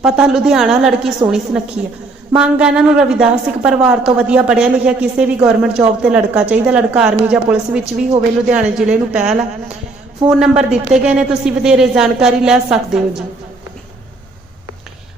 ਪਤਾ, ਲੁਧਿਆਣਾ ਲੜਕੀ ਸੋਹਣੀ ਸੁਨੱਖੀ ਆ। ਮੰਗ ਆ ਇਹਨਾਂ ਨੂੰ ਰਵਿਦਾਸ ਸਿੱਖ ਪਰਿਵਾਰ ਤੋਂ ਵਧੀਆ ਪੜ੍ਹਿਆ ਲਿਖਿਆ ਕਿਸੇ ਵੀ ਗਵਰਨਮੈਂਟ ਜੌਬ ਤੇ ਲੜਕਾ ਚਾਹੀਦਾ, ਲੜਕਾ ਆਰਮੀ ਜਾਂ ਪੁਲਿਸ ਵਿੱਚ ਵੀ ਹੋਵੇ, ਲੁਧਿਆਣੇ ਜ਼ਿਲ੍ਹੇ ਨੂੰ ਪਹਿਲ ਆ। ਫੋਨ ਨੰਬਰ ਦਿੱਤੇ ਗਏ ਨੇ, ਤੁਸੀਂ ਵਧੇਰੇ ਜਾਣਕਾਰੀ ਲੈ ਸਕਦੇ ਹੋ ਜੀ।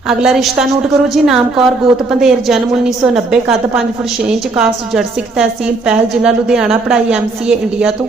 ਅਗਲਾ ਰਿਸ਼ਤਾ ਨੋਟ ਕਰੋ ਜੀ ਨਾਮ ਕੌਰ ਗੋਤ ਪੰਧੇਰ, ਜਨਮ 1990 ਕੱਦ 5 ਫੁੱਟ 6 ਇੰਚ ਕਾਸਟ ਜਰਸਿਕ ਤਹਿਸੀਲ, ਪਹਿਲ ਜ਼ਿਲ੍ਹਾ ਲੁਧਿਆਣਾ, ਪੜ੍ਹਾਈ ਐਮਸੀਏ ਇੰਡੀਆ ਤੋਂ।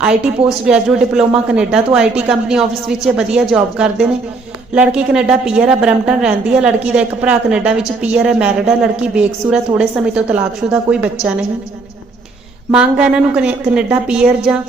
IT post graduate diploma Canada ਤੋਂ ਆਈਟੀ ਕੰਪਨੀ ਆਫਿਸ ਵਿੱਚ ਵਧੀਆ ਜੌਬ ਕਰਦੇ ਨੇ। ਲੜਕੀ ਕੈਨੇਡਾ ਪੀਅਰ ਹੈ ਬਰੈਂਪਟਨ ਰਹਿੰਦੀ ਹੈ ਲੜਕੀ ਦਾ ਇੱਕ ਭਰਾ ਕੈਨੇਡਾ ਵਿੱਚ ਪੀਅਰ ਹੈ ਮੈਰਿਡ ਹੈ ਲੜਕੀ ਬੇਕਸੂਰ ਹੈ ਥੋੜੇ ਸਮੇਂ ਤੋਂ ਤਲਾਕਸ਼ੁਦਾ ਕੋਈ ਬੱਚਾ ਨਹੀਂ। ਮੰਗ ਹੈ ਇਹਨਾਂ ਨੂੰ ਕੈਨੇ- ਕੈਨੇਡਾ ਪੀਅਰ ਜਾਂ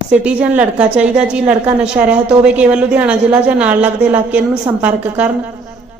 ਸਿਟੀਜ਼ਨ ਲੜਕਾ ਚਾਹੀਦਾ ਜੀ, ਲੜਕਾ ਨਸ਼ਾ ਰਹਿਤ ਹੋਵੇ, ਕੇਵਲ ਲੁਧਿਆਣਾ ਜ਼ਿਲ੍ਹਾ ਜਾਂ ਨਾਲ ਲੱਗਦੇ ਇਲਾਕੇ ਨੂੰ ਸੰਪਰਕ ਕਰਨ।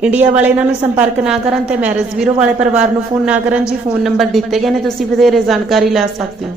ਇੰਡੀਆ ਵਾਲੇ ਇਹਨਾਂ ਨੂੰ ਸੰਪਰਕ ਨਾ ਕਰਨ ਤੇ ਮੈਰਿਜ ਵੀਰੋ ਵਾਲੇ ਪਰਿਵਾਰ ਨੂੰ ਫੋਨ ਨਾ ਕਰਨ। ਜੀ, ਫੋਨ ਨੰਬਰ ਦਿੱਤੇ ਗਏ ਨੇ, ਤੁਸੀਂ ਵਧੇਰੇ ਜਾਣਕਾਰੀ ਲੈ ਸਕਦੇ ਹੋ।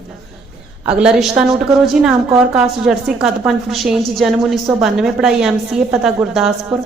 ਅਗਲਾ ਰਿਸ਼ਤਾ ਨੋਟ ਕਰੋ ਜੀ, ਨਾਮ ਕੌਰ, ਕਾਸਟ ਜਰਸੀ, ਕੱਦ 5 ਫੁੱਟ 6 ਇੰਚ, ਜਨਮ 1992 ਪੜ੍ਹਾਈ ਐਮਸੀਏ ਪਤਾ ਗੁਰਦਾਸਪੁਰ।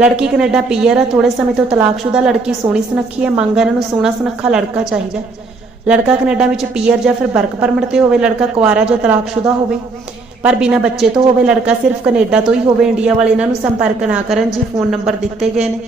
ਲੜਕੀ ਕੈਨੇਡਾ ਪੀਆਰ ਹੈ ਥੋੜੇ ਸਮੇਂ ਤੋਂ ਤਲਾਕਸ਼ੁਦਾ ਲੜਕੀ ਸੋਹਣੀ ਸੁਨੱਖੀ ਹੈ, ਮੰਗ ਇਹਨਾਂ ਨੂੰ ਸੋਹਣਾ ਸੁਨੱਖਾ ਲੜਕਾ ਚਾਹੀਦਾ ਹੈ। ਲੜਕਾ ਕੈਨੇਡਾ ਵਿੱਚ ਪੀਆਰ ਜਾਂ ਫਿਰ ਵਰਕ ਪਰਮਿਟ ਤੇ ਹੋਵੇ, ਲੜਕਾ ਕੁਆਰਾ ਜਾਂ ਤਲਾਕਸ਼ੁਦਾ ਹੋਵੇ, ਪਰ ਬਿਨਾਂ ਬੱਚੇ ਤੋਂ ਹੋਵੇ, ਲੜਕਾ ਸਿਰਫ ਕੈਨੇਡਾ ਤੋਂ ਹੀ ਹੋਵੇ, ਇੰਡੀਆ ਵਾਲੇ ਇਹਨਾਂ ਨੂੰ ਸੰਪਰਕ ਨਾ ਕਰਨ, ਜੀ ਫੋਨ ਨੰਬਰ ਦਿੱਤੇ ਗਏ ਨੇ।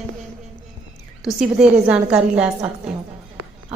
ਤੁਸੀਂ ਵਧੇਰੇ ਜਾਣਕਾਰੀ ਲੈ ਸਕਦੇ ਹੋ।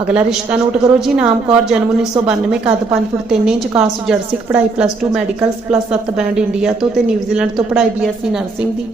ਅਗਲਾ ਰਿਸ਼ਤਾ ਨੋਟ ਕਰੋ ਜੀ, ਨਾਮ ਕੌਰ, ਜਨਮ 1992 ਕੱਦ 5 ਫੁੱਟ 3 ਇੰਚ ਕਾਸਟ ਜਰਸਿਕ ਪੜ੍ਹਾਈ plus 2 medicals plus 7 band India ਤੋਂ ਤੇ ਨਿਊਜ਼ੀਲੈਂਡ ਤੋਂ ਪੜ੍ਹਾਈ ਬੀਐਸਸੀ ਨਰਸਿੰਗ ਦੀ।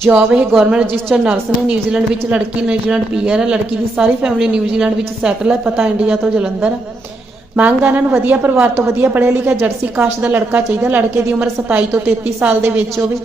ਜੌਬ ਇਹ ਗਵਰਨਮੈਂਟ ਰਜਿਸਟਰ ਨਰਸ ਨੇ ਨਿਊਜ਼ੀਲੈਂਡ ਵਿੱਚ ਲੜਕੀ ਨਿਊਜ਼ੀਲੈਂਡ ਪੀਆਰ ਹੈ। ਲੜਕੀ ਦੀ ਸਾਰੀ ਫੈਮਿਲੀ ਨਿਊਜ਼ੀਲੈਂਡ ਵਿੱਚ ਸੈਟਲ ਹੈ। ਪਤਾ ਇੰਡੀਆ ਤੋਂ ਜਲੰਧਰ। ਹੈ ਮੰਗ ਆ ਇਹਨਾਂ ਨੂੰ ਵਧੀਆ ਪਰਿਵਾਰ ਤੋਂ ਵਧੀਆ ਪੜ੍ਹਿਆ ਲਿਖਿਆ ਜਰਸੀ ਕਾਸ਼ ਦਾ ਲੜਕਾ ਚਾਹੀਦਾ। ਲੜਕੇ ਦੀ ਉਮਰ 27 ਤੋਂ 33 ਸਾਲ ਦੇ ਵਿੱਚ ਹੋਵੇ।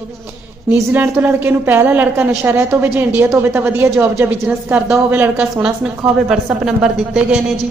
ਨਿਊਜ਼ੀਲੈਂਡ ਤੋਂ ਲੜਕੇ ਨੂੰ ਪਹਿਲਾ ਲੜਕਾ ਨਸ਼ਾ ਰਹਿਤ ਹੋਵੇ। ਜੇ ਇੰਡੀਆ ਤੋਂ ਹੋਵੇ ਤਾਂ ਵਧੀਆ ਜੌਬ ਜਾਂ ਬਿਜ਼ਨਸ ਕਰਦਾ ਹੋਵੇ। ਲੜਕਾ ਸੋਹਣਾ ਸੁਨੱਖਾ ਹੋਵੇ। WhatsApp ਨੰਬਰ ਦਿੱਤੇ ਗਏ ਨੇ ਜੀ।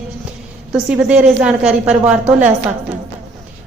ਤੁਸੀਂ ਵਧੇਰੇ ਜਾਣਕਾਰੀ ਪਰਿਵਾਰ ਤੋਂ ਲੈ ਸਕਦੇ ਹੋ।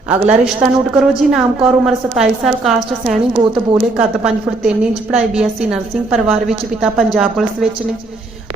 ਅਗਲਾ ਰਿਸ਼ਤਾ ਨੋਟ ਕਰੋ ਜੀ, ਨਾਮ ਕੌਰ, ਉਮਰ 27 ਸਾਲ, ਕਾਸਟ, ਸੈਣੀ, ਗੋਤ, ਬੋਲੇ, ਕੱਦ 5 ਫੁੱਟ 3 ਇੰਚ, ਪੜ੍ਹਾਈ ਬੀਐਸਸੀ, ਨਰਸਿੰਗ, ਪਰਿਵਾਰ ਵਿੱਚ ਪਿਤਾ ਪੰਜਾਬ ਪੁਲਿਸ ਵਿੱਚ ਨੇ।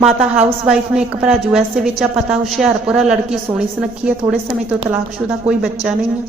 ਮਾਤਾ ਹਾਊਸ ਵਾਈਫ ਨੇ ਇੱਕ ਭਰਾ ਯੂਐਸਏ ਵਿੱਚ, ਆ ਪਤਾ ਹੁਸ਼ਿਆਰਪੁਰ ਲੜਕੀ ਸੋਹਣੀ ਸੁਨੱਖੀ ਹੈ ਥੋੜੇ ਸਮੇਂ ਤੋਂ ਤਲਾਕਸ਼ੁਦਾ ਕੋਈ ਬੱਚਾ ਨਹੀਂ ਹੈ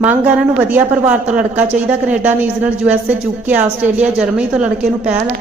ਮੰਗ ਹੈ ਇਹਨਾਂ ਨੂੰ ਵਧੀਆ ਪਰਿਵਾਰ ਤੋਂ ਲੜਕਾ ਚਾਹੀਦਾ, Canada, New Zealand USA UK Australia, Germany ਤੋਂ ਲੜਕੇ ਨੂੰ ਪਹਿਲ ਹੈ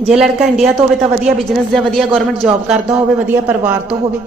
ਜੇ ਲੜਕਾ ਇੰਡੀਆ ਤੋਂ ਹੋਵੇ ਤਾਂ ਵਧੀਆ ਬਿਜ਼ਨਸ ਜਾਂ ਵਧੀਆ ਗਵਰਨਮੈਂਟ ਜੌਬ ਕਰਦਾ ਹੋਵੇ, ਵਧੀਆ ਪਰਿਵਾਰ ਤੋਂ ਹੋਵੇ।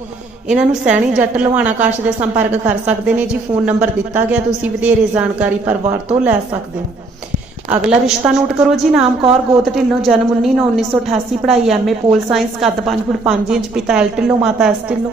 ਇਹਨਾਂ ਨੂੰ ਸੈਣੀ ਜੱਟ ਲੁਹਾਣਾ ਕਾਸ਼ ਦੇ ਸੰਪਰਕ ਕਰ ਸਕਦੇ ਨੇ। ਜੀ, ਫੋਨ ਨੰਬਰ ਦਿੱਤਾ ਗਿਆ, ਤੁਸੀਂ ਵਧੇਰੇ ਜਾਣਕਾਰੀ ਪਰਿਵਾਰ ਤੋਂ ਲੈ ਸਕਦੇ ਹੋ। ਅਗਲਾ ਰਿਸ਼ਤਾ ਨੋਟ ਕਰੋ ਜੀ, ਨਾਮ ਕੌਰ ਗੋਤ ਢਿੱਲੋਂ, ਜਨਮ 1988 ਪੜ੍ਹਾਈ ਐਮਏ ਪੋਲ ਸਾਇੰਸ, ਕੱਦ 5 ਫੁੱਟ 5 ਇੰਚ, ਪਿਤਾ ਐਲ ਢਿੱਲੋਂ, ਮਾਤਾ ਐਸ ਢਿੱਲੋਂ।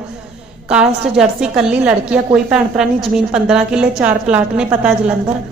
ਕਾਸਟ ਜਰਸੀ, ਕੱਲੀ ਲੜਕੀ ਆ, ਕੋਈ ਭੈਣ ਭਰਾ ਨਹੀਂ, ਜ਼ਮੀਨ 15 ਕਿੱਲੇ 4 ਪਲਾਟ ਨੇ, ਪਤਾ ਜਲੰਧਰ।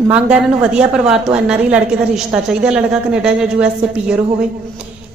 ਮੰਗ ਹੈ ਇਹਨਾਂ ਨੂੰ ਵਧੀਆ ਪਰਿਵਾਰ ਤੋਂ ਐਨਆਰਆਈ ਲੜਕੇ ਦਾ ਰਿਸ਼ਤਾ ਚਾਹੀਦਾ, ਲੜਕਾ ਕੈਨੇਡਾ ਜਾਂ ਯੂਐਸਏ ਪੀਅਰ ਹੋਵੇ।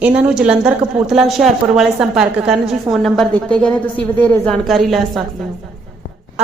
ਇਹਨਾਂ ਨੂੰ ਜਲੰਧਰ, ਕਪੂਰਥਲਾ, ਹੁਸ਼ਿਆਰਪੁਰ ਵਾਲੇ ਸੰਪਰਕ ਕਰਨ ਜੀ ਫੋਨ ਨੰਬਰ ਦਿੱਤੇ ਗਏ ਨੇ, ਤੁਸੀਂ ਵਧੇਰੇ ਜਾਣਕਾਰੀ ਲੈ ਸਕਦੇ ਹੋ।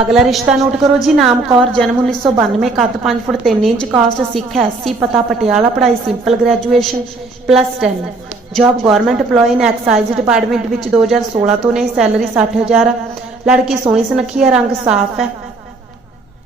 ਅਗਲਾ ਰਿਸ਼ਤਾ ਨੋਟ ਕਰੋ ਜੀ, ਨਾਮ ਕੌਰ, ਜਨਮ 1992 ਕੱਦ 5 foot 3 inch caste Sikh SC ਪਤਾ ਪਟਿਆਲਾ, ਪੜ੍ਹਾਈ simple graduation plus 10 job government EMPLOYE in excise department ਵਿੱਚ 2016 ਤੋਂ ਨੇ ਸੈਲਰੀ 60000 ਲੜਕੀ ਸੋਹਣੀ ਸੁਨੱਖੀ ਹੈ, ਰੰਗ ਸਾਫ਼ ਹੈ।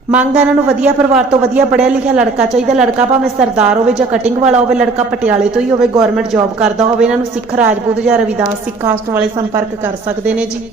ਮੰਗ ਹੈ ਇਹਨਾਂ ਨੂੰ ਵਧੀਆ ਪਰਿਵਾਰ ਤੋਂ ਵਧੀਆ ਪੜ੍ਹਿਆ ਲਿਖਿਆ ਲੜਕਾ ਚਾਹੀਦਾ। ਲੜਕਾ ਭਾਵੇਂ ਸਰਦਾਰ ਹੋਵੇ ਜਾਂ ਕਟਿੰਗ ਵਾਲਾ ਹੋਵੇ, ਲੜਕਾ ਪਟਿਆਲੇ ਤੋਂ ਹੀ ਹੋਵੇ ਗਵਰਨਮੈਂਟ ਜੌਬ ਕਰਦਾ ਹੋਵੇ, ਇਹਨਾਂ ਨੂੰ ਸਿੱਖ ਰਾਜਪੂਤ ਜਾਂ ਰਵਿਦਾਸ ਸਿੱਖ ਕਾਸਟ ਵਾਲੇ ਸੰਪਰਕ ਕਰ ਸਕਦੇ ਨੇ ਜੀ।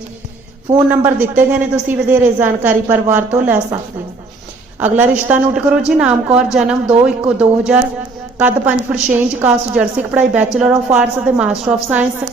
ਫੋਨ ਨੰਬਰ ਦਿੱਤੇ ਗਏ ਨੇ, ਤੁਸੀਂ ਵਧੇਰੇ ਜਾਣਕਾਰੀ ਪਰਿਵਾਰ ਤੋਂ ਲੈ ਸਕਦੇ ਹੋ। ਅਗਲਾ ਰਿਸ਼ਤਾ ਨੋਟ ਕਰੋ ਜੀ, ਨਾਮ ਕੌਰ, ਜਨਮ 2/1/2000 ਕੱਦ 5 ਫੁੱਟ 6 ਇੰਚ, ਕਾਸਟ ਜਰਸਿਕ ਪੜ੍ਹਾਈ ਬੈਚਲਰ ਆਫ ਆਰਟਸ ਅਤੇ ਮਾਸਟਰ ਆਫ ਸਾਇੰਸ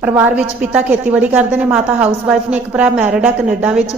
ਪਰਿਵਾਰ ਵਿੱਚ ਪਿਤਾ ਖੇਤੀਬਾੜੀ ਕਰਦੇ ਨੇ, ਮਾਤਾ ਹਾਊਸਵਾਈਫ ਨੇ ਇੱਕ ਭਰਾ ਮੈਰਿਡ ਆ ਕੈਨੇਡਾ ਵਿੱਚ।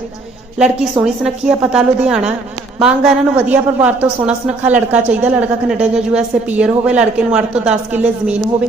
ਲੜਕੀ ਸੋਹਣੀ ਸੁਨੱਖੀ ਹੈ ਪਤਾ ਲੁਧਿਆਣਾ। ਮੰਗ ਹੈ ਇਹਨਾਂ ਨੂੰ ਵਧੀਆ ਪਰਿਵਾਰ ਤੋਂ ਸੋਹਣਾ ਸੁਨੱਖਾ ਲੜਕਾ ਚਾਹੀਦਾ। ਲੜਕਾ ਕੈਨੇਡਾ ਜਾਂ ਯੂਐਸਏ ਪੀਅਰ ਹੋਵੇ, ਲੜਕੇ ਨੂੰ 8 ਤੋਂ 10 ਕਿੱਲੇ ਜ਼ਮੀਨ ਹੋਵੇ।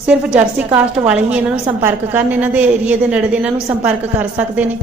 ਸਿਰਫ ਜਰਸੀ ਕਾਸਟ ਵਾਲੇ ਹੀ ਇਹਨਾਂ ਨੂੰ ਸੰਪਰਕ ਕਰਨ, ਇਹਨਾਂ ਦੇ ਏਰੀਆ ਦੇ ਨੇੜੇ ਦੇ ਇਹਨਾਂ ਨੂੰ ਸੰਪਰਕ ਕਰ ਸਕਦੇ ਨੇ।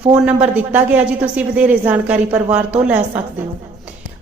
ਫੋਨ ਨੰਬਰ ਦਿੱਤਾ ਗਿਆ ਜੀ, ਤੁਸੀਂ ਵਧੇਰੇ ਜਾਣਕਾਰੀ ਪਰਿਵਾਰ ਤੋਂ ਲੈ ਸਕਦੇ ਹੋ।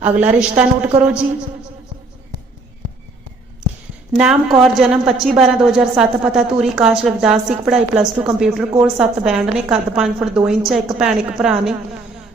ਅਗਲਾ ਰਿਸ਼ਤਾ ਨੋਟ ਕਰੋ ਜੀ। ਨਾਮ ਕੌਰ, ਜਨਮ 25/12/2007 ਪਤਾ ਧੂਰੀ, ਕਾਸ਼, ਰਵਿਦਾਸ, ਸਿੱਖ ਪੜ੍ਹਾਈ ਪਲੱਸ 2 ਕੰਪਿਊਟਰ ਕੋਰਸ 7 ਬੈਂਡ ਨੇ, ਕੱਦ 5 ਫੁੱਟ 2 ਇੰਚ, ਇੱਕ ਭੈਣ, ਇੱਕ ਭਰਾ ਨੇ।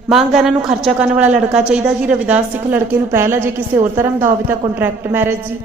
ਮੰਗ ਇਹਨਾਂ ਨੂੰ ਖਰਚਾ ਕਰਨ ਵਾਲਾ ਲੜਕਾ ਚਾਹੀਦਾ ਜੀ। ਰਵਿਦਾਸ ਸਿੱਖ ਲੜਕੇ ਨੂੰ ਪਹਿਲਾਂ ਜੇ ਕਿਸੇ ਹੋਰ ਧਰਮ ਦਾ ਹੋਵੇ ਤਾਂ ਕੰਟਰੈਕਟ ਮੈਰਿਜ ਜੀ।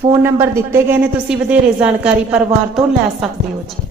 ਫੋਨ ਨੰਬਰ ਦਿੱਤੇ ਗਏ ਨੇ, ਤੁਸੀਂ ਵਧੇਰੇ ਜਾਣਕਾਰੀ ਪਰਿਵਾਰ ਤੋਂ ਲੈ ਸਕਦੇ ਹੋ ਜੀ।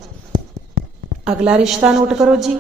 ਅਗਲਾ ਰਿਸ਼ਤਾ ਨੋਟ ਕਰੋ ਜੀ।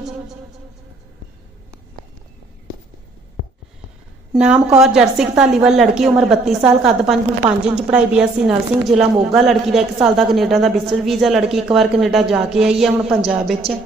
ਨਾਮ ਕੌਰ ਜਰਸਿਕ ਧਾਲੀਵਾਲ ਲੜਕੀ ਉਮਰ 32 ਸਾਲ, ਕੱਦ 5 ਫੁੱਟ 5 ਇੰਚ, ਪੜ੍ਹਾਈ ਬੀਐਸਸੀ ਨਰਸਿੰਗ ਜ਼ਿਲ੍ਹਾ ਮੋਗਾ। ਲੜਕੀ ਦਾ 1 ਸਾਲ ਦਾ ਕੈਨੇਡਾ ਦਾ ਵਿਜ਼ਟਰ ਵੀਜ਼ਾ। ਲੜਕੀ ਇੱਕ ਵਾਰ ਕੈਨੇਡਾ ਜਾ ਕੇ ਆਈ ਹੈ ਹੁਣ ਪੰਜਾਬ ਵਿੱਚ। ਹੈ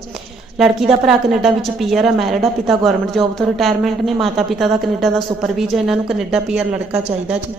ਲੜਕੀ ਦਾ ਭਰਾ ਕੈਨੇਡਾ ਵਿੱਚ ਪੀਆਰ ਹੈ ਮੈਰਿਡ ਹੈ ਪਿਤਾ ਗਵਰਨਮੈਂਟ ਜੌਬ ਤੋਂ ਰਿਟਾਇਰਮੈਂਟ ਨੇ। ਮਾਤਾ ਪਿਤਾ ਦਾ ਕੈਨੇਡਾ ਦਾ ਸੁਪਰ ਵੀਜ਼ਾ। ਇਹਨਾਂ ਨੂੰ ਕੈਨੇਡਾ ਪੀਆਰ ਲੜਕਾ ਚਾਹੀਦਾ ਜੀ।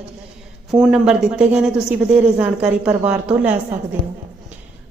ਫੋਨ ਨੰਬਰ ਦਿੱਤੇ ਗਏ ਨੇ। ਤੁਸੀਂ ਵਧੇਰੇ ਜਾਣਕਾਰੀ ਪਰਿਵਾਰ ਤੋਂ ਲੈ ਸਕਦੇ ਹੋ।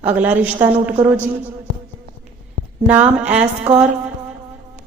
ਅਗਲਾ ਰਿਸ਼ਤਾ ਨੋਟ ਕਰੋ ਜੀ। ਨਾਮ ਐਸ ਕੌਰ।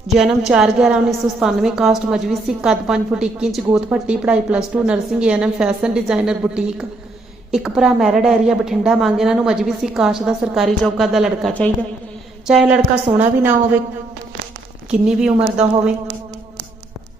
ਜਨਮ 4/11/1997 ਕਾਸਟ ਮਜਵੀ ਸਿੱਖ ਕੱਦ 5 ਫੁੱਟ 1 ਇੰਚ ਗੋਤ ਭੱਟੀ ਪੜ੍ਹਾਈ plus 2 nursing ANM fashion designer boutique ਇੱਕ ਭਰਾ ਮੈਰਿਡ ਏਰੀਆ ਬਠਿੰਡਾ ਮੰਗ ਇਹਨਾਂ ਨੂੰ ਮਜਵੀ ਸਿੱਖ ਕਾਸਟ ਦਾ ਸਰਕਾਰੀ ਜੌਬ ਕਰਦਾ ਲੜਕਾ ਚਾਹੀਦਾ। ਚਾਹੇ ਲੜਕਾ ਸੋਹਣਾ ਵੀ ਨਾ ਹੋਵੇ, ਕਿੰਨੀ ਵੀ ਉਮਰ ਦਾ ਹੋਵੇ,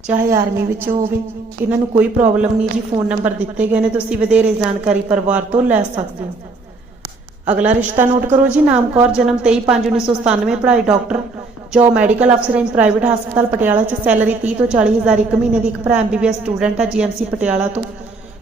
ਚਾਹੇ ਆਰਮੀ ਵਿੱਚ ਹੋਵੇ, ਇਹਨਾਂ ਨੂੰ ਕੋਈ ਪ੍ਰੋਬਲਮ ਨਹੀਂ ਜੀ ਫੋਨ ਨੰਬਰ ਦਿੱਤੇ ਗਏ ਨੇ, ਤੁਸੀਂ ਵਧੇਰੇ ਜਾਣਕਾਰੀ ਪਰਿਵਾਰ ਤੋਂ ਲੈ ਸਕਦੇ ਹੋ। ਅਗਲਾ ਰਿਸ਼ਤਾ ਨੋਟ ਕਰੋ ਜੀ, ਨਾਮ ਜਨਮ 23/5/1997 ਪੜ੍ਹਾਈ ਡਾਕਟਰ, ਜੋ ਮੈਡੀਕਲ ਅਫਸਰ ਇਨ ਪ੍ਰਾਈਵੇਟ ਹਸਪਤਾਲ ਪਟਿਆਲਾ ਚ, ਸੈਲਰੀ 30 ਤੋਂ 40 ਹਜ਼ਾਰ ਇੱਕ ਮਹੀਨੇ ਦੀ ਇੱਕ ਭਰਾ ਐਮਬੀਬੀਐਸ ਸਟੂਡੈਂਟ ਹੈ ਜੀਐਮਸੀ ਪਟਿਆਲਾ ਤੋਂ।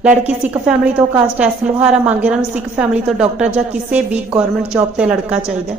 ਲੜਕੀ ਸਿੱਖ ਫੈਮਿਲੀ ਤੋਂ ਕਾਸਟ ਐਸ ਲੋਹਾਰਾ ਮੰਗ ਨੂੰ ਸਿੱਖ ਫੈਮਿਲੀ ਤੋਂ ਡਾਕਟਰ ਜਾਂ ਕਿਸੇ ਵੀ ਗਵਰਨਮੈਂਟ ਜੌਬ ਤੇ ਲੜਕਾ ਚਾਹੀਦਾ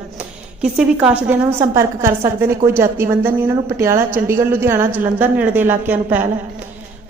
ਕਿਸੇ ਵੀ ਕਾਸਟ ਦੇ ਇਹਨਾਂ ਨੂੰ ਸੰਪਰਕ ਕਰ ਸਕਦੇ ਨੇ, ਕੋਈ ਜਾਤੀ ਬੰਧਨ ਨਹੀਂ, ਇਹਨਾਂ ਨੂੰ ਪਟਿਆਲਾ, ਚੰਡੀਗੜ੍ਹ, ਲੁਧਿਆਣਾ, ਜਲੰਧਰ, ਨੇੜੇ ਦੇ ਇਲਾਕਿਆਂ ਨੂੰ ਪਹਿਲ ਹੈ।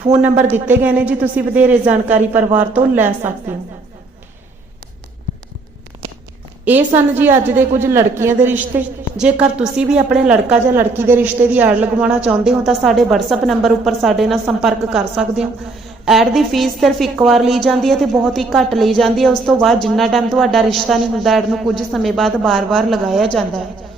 ਫੋਨ ਨੰਬਰ ਦਿੱਤੇ ਗਏ ਨੇ ਜੀ, ਤੁਸੀਂ ਵਧੇਰੇ ਜਾਣਕਾਰੀ ਪਰਿਵਾਰ ਤੋਂ ਲੈ ਸਕਦੇ ਹੋ। ਇਹ ਸਨ ਜੀ ਅੱਜ ਦੇ ਕੁਝ ਲੜਕੀਆਂ ਦੇ ਰਿਸ਼ਤੇ। ਜੇਕਰ ਤੁਸੀਂ ਵੀ ਆਪਣੇ ਲੜਕਾ ਜਾਂ ਲੜਕੀ ਦੇ ਰਿਸ਼ਤੇ ਦੀ ਐਡ ਲਗਵਾਉਣਾ ਚਾਹੁੰਦੇ ਹੋ, ਤਾਂ ਸਾਡੇ WhatsApp ਨੰਬਰ ਉੱਪਰ ਸਾਡੇ ਨਾਲ ਸੰਪਰਕ ਕਰ ਸਕਦੇ ਹੋ। ਐਡ ਦੀ ਫੀਸ ਸਿਰਫ ਇੱਕ ਵਾਰ ਲਈ ਜਾਂਦੀ ਹੈ ਤੇ ਬਹੁਤ ਹੀ ਘੱਟ ਲਈ ਜਾਂਦੀ ਹੈ। ਉਸ ਤੋਂ ਬਾਅਦ ਜਿੰਨਾ ਟਾਈਮ ਤੁਹਾਡਾ ਰਿਸ਼ਤਾ ਨਹੀਂ ਹੁੰਦਾ, ਐਡ ਨੂੰ ਕੁਝ ਸਮੇਂ ਬਾਅਦ ਬਾਰ-ਬਾਰ ਲਗਾਇਆ ਜਾਂਦਾ ਹੈ।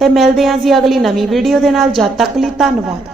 ਤੇ ਮਿਲਦੇ ਹਾਂ ਜੀ ਅਗਲੀ ਨਵੀਂ ਵੀਡੀਓ ਦੇ ਨਾਲ। ਜਦ ਤੱਕ ਲਈ ਧੰਨਵਾਦ।